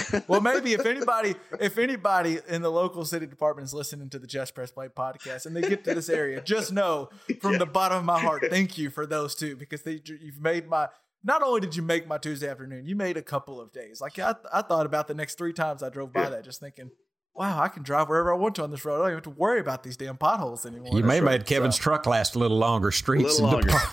well, maybe if anybody, if anybody in the local city department is listening to the Just Press Play podcast and they get to this area, just know from the bottom of my heart, thank you for those two because they, you've made my. Not only did you make my Tuesday afternoon, you made a couple of days. Like I, I thought about the next three times I drove by Yeah. that, just thinking, "Wow, I can drive wherever I want to on this road. I don't even have to worry about these damn potholes anymore." You may have That's made Kevin's So- truck last a little longer. Streets little and longer.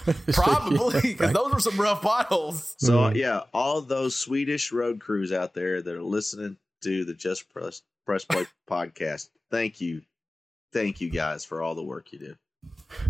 depart- probably because those were some rough potholes. So Mhm. yeah, all those Swedish road crews out there that are listening to the Just Press Press Play podcast, thank you, thank you guys for all the work you do.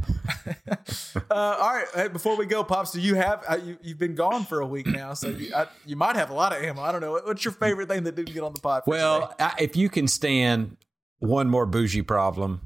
Uh, all right. Hey, before we go, pops, do you have uh, you, you've been gone for a week now, so you, I, you might have a lot of ammo. I don't know. What's your favorite thing that didn't get on the pod? For Well, I, if you can stand one more bougie problem,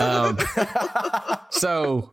um, so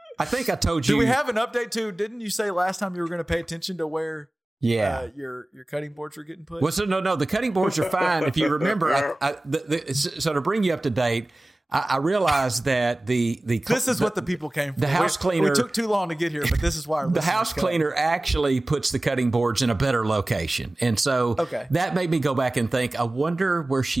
I think I told you. do we have an update too? Didn't you say last time you were going to pay attention to where Yeah. uh, your your cutting boards were getting put? Well, so no, no, the cutting boards are fine. if you remember, I, I, the, the, so to bring you up to date, I, I realized that the the this is what the people came for. the house cleaner- We took too long to get here, but this is why the house cleaner actually puts the cutting boards in a better location. And so Okay. that made me go back and think, I wonder where she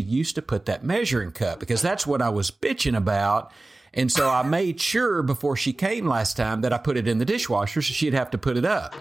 used to put that measuring cup because that's what I was bitching about. And so I made sure before she came last time that I put it in the dishwasher so she'd have to put it up.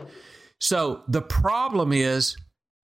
So the problem is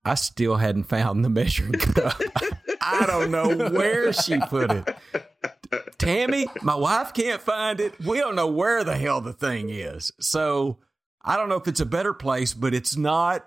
I still hadn't found the measuring cup. I don't know where she put it. Tammy, my wife can't find it. We don't know where the hell the thing is. So I don't know if it's a better place, but it's not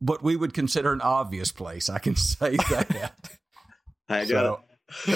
what we would consider an obvious place. I can say that. I So- got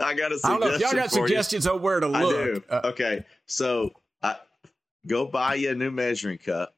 I got a I don't know if y'all got for you. suggestions on where to I look. do. Uh, okay, so I go buy you a new measuring cup,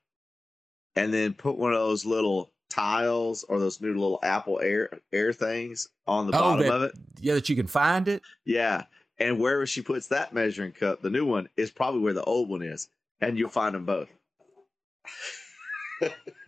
and then put one of those little tiles or those new little Apple Air Air things on the oh, bottom that, of it. yeah, that you can find it. Yeah, and wherever she puts that measuring cup, the new one is probably where the old one is, and you'll find them both.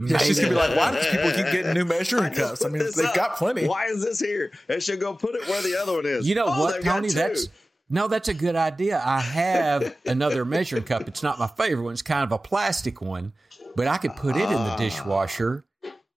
Yeah, she's gonna be like, why do people keep getting new measuring cups? I put mean, they've up. got plenty. Why is this here? And she'll go put it where the other one is. You know Oh, what, they've Tony? That's no, that's a good idea. I have another measuring cup. It's not my favorite one. It's kind of a plastic one, but I could put it in the Ah. dishwasher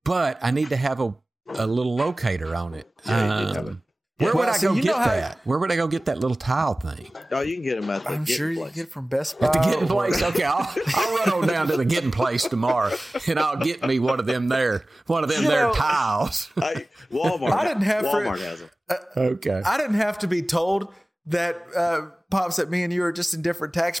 but I need to have a a little locator on it. Yeah, you need to have Um, where would I so go get know how- that? Where would I go get that little tile thing? Oh, you can get them at the I'm Getting sure you place. can get it from Best Buy. At the getting or- place. Okay, I'll, I'll run on down to the getting place tomorrow, and I'll get me one of them there, one of them You there know- tiles. Hey, Walmart. I didn't have for- Walmart has them. Okay. I didn't have to be told that uh, pops that me and you are just in different tax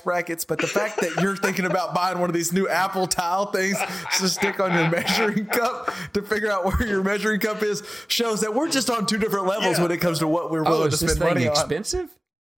brackets, but the fact that you're thinking about buying one of these new Apple tile things to stick on your measuring cup to figure out where your measuring cup is shows that we're just on two different levels Yeah. when it comes to what we're willing Oh, to is this spend thing money on. expensive?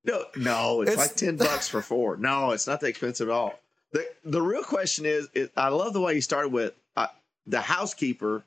No, no, it's, It's- like ten bucks for four. No, it's not that expensive at all. the The real question is, is I love the way you started with uh, the housekeeper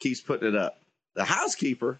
keeps putting it up. The housekeeper,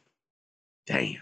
damn,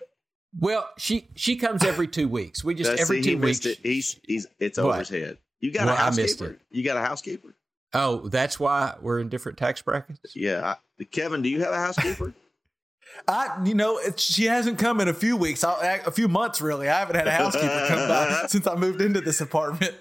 Well, she she comes every two weeks. We just That's- every see, he two weeks. it. He's he's it's What? over his head. You got Well, a I missed housekeeper. it. You got a housekeeper. Oh, that's why we're in different tax brackets. Yeah, I, Kevin, do you have a housekeeper? I, you know, it, she hasn't come in a few weeks, I'll, a few months really. I haven't had a housekeeper come by since I moved into this apartment.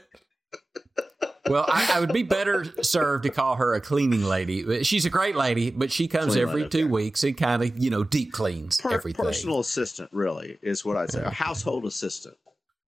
Well, I, I would be better served to call her a cleaning lady. She's a great lady, but she comes Clean every lady, two okay. weeks and kind of you know deep cleans Per- everything. personal assistant, really, is what I'd say. A household assistant.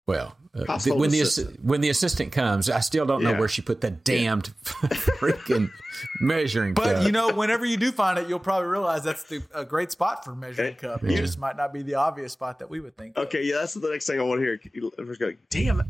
Well, uh, Household when the assi- assistant. when the assistant comes, I still don't know Yeah. where she put that damned freaking measuring cup. But cup. you know, whenever you do find it, you'll probably realize that's the, a great spot for measuring cup. It Yeah. just might not be the obvious spot that we would think. of. Okay, yeah, that's the next thing I want to hear. Everyone's going, damn,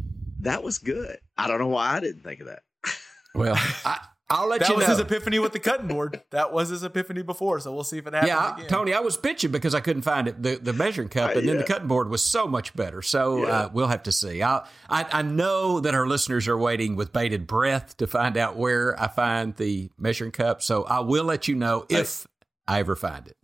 that was good. I don't know why I didn't think of that. well, I, I'll let That you know. That was his epiphany with the cutting board. That was his epiphany before, so we'll see if it happens yeah, again. Tony, I was bitching because I couldn't find it, the, the measuring cup, Uh, and then the cutting board was so much better. So Yeah. uh, we'll have to see. I, I I know that our listeners are waiting with bated breath to find out where I find the measuring cup. So I will let you know if I ever find it.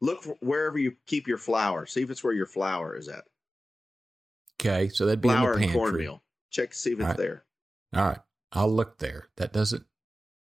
Look for wherever you keep your flour. See if it's where your flour is at. Okay, so that'd be Flour in the and cornmeal. Check to see if it's All right. there. All right, I'll look there. That doesn't.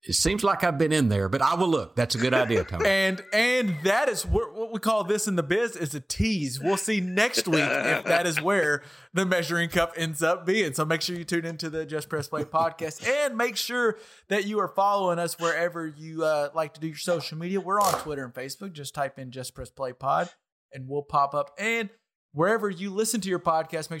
It seems like I've been in there, but I will look. That's a good idea, Tony. And and that is what, what we call this in the biz is a tease. We'll see next week if that is where the measuring cup ends up being. So make sure you tune into the Just Press Play podcast and make sure that you are following us wherever you uh, like to do your social media. We're on Twitter and Facebook. Just type in Just Press Play Pod and we'll pop up. And wherever you listen to your podcast, make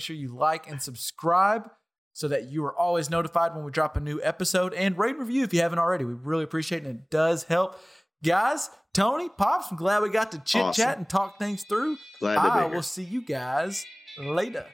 sure you like and subscribe so that you are always notified when we drop a new episode and rate and review if you haven't already. We really appreciate it and it does help. Guys, Tony, Pops, I'm glad we got to chit Awesome. chat and talk things through. Glad to be I here. will see you guys later.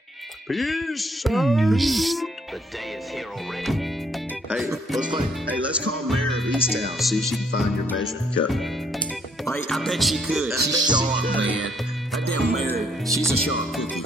Peace. The day is here already. Hey, let's play. Hey, let's call Mare of Easttown. See if she can find your measuring cup. Hey, I bet she could. She's sharp, man. That damn Mary, she's a sharp cookie.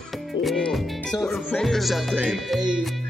Oh, where the fuck is that thing?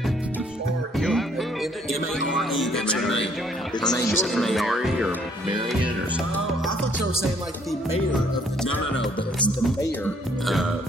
M A R E, that's her name. Her name's M A R E. Or Marion or something. Oh, I thought you were saying like the mayor of the town. no, no, no. but It's the mayor. uh,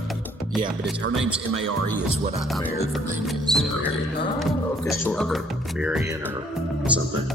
yeah, but it's, her name's M A R E is what I, I believe her name is. Oh, It's short for Marion or something.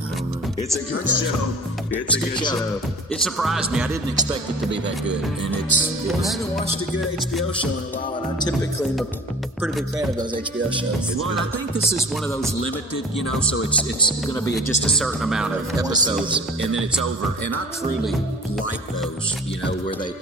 I don't know. It's a good show. It's a good show. It surprised me. I didn't expect it to be that good, and it's it Well, I haven't watched a good HBO show in a while, and I typically am a pretty big fan of those HBO shows. Well, and I think this is one of those limited, you know, so it's it's going to be just a certain amount of episodes, and then it's over. And I truly like those, you know, where they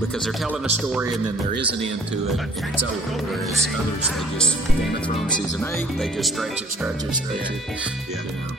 because they're telling a story and then there is an end to it and it's over. Whereas others, they just Game of Thrones season eight, they just stretch it, stretch it, stretch it. Yeah. You know.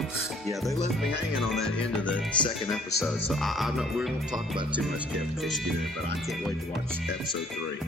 Yeah, they left me hanging on that end of the second episode. So I, I'm not. We won't talk about too much, Kevin, in case you get in it. But I can't wait to watch episode three.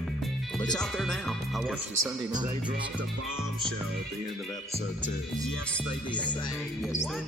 Well, it's out there now. I watched it Sunday night because they dropped a bombshell at the end of episode two. Yes, they did. Yes, what?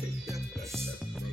They did.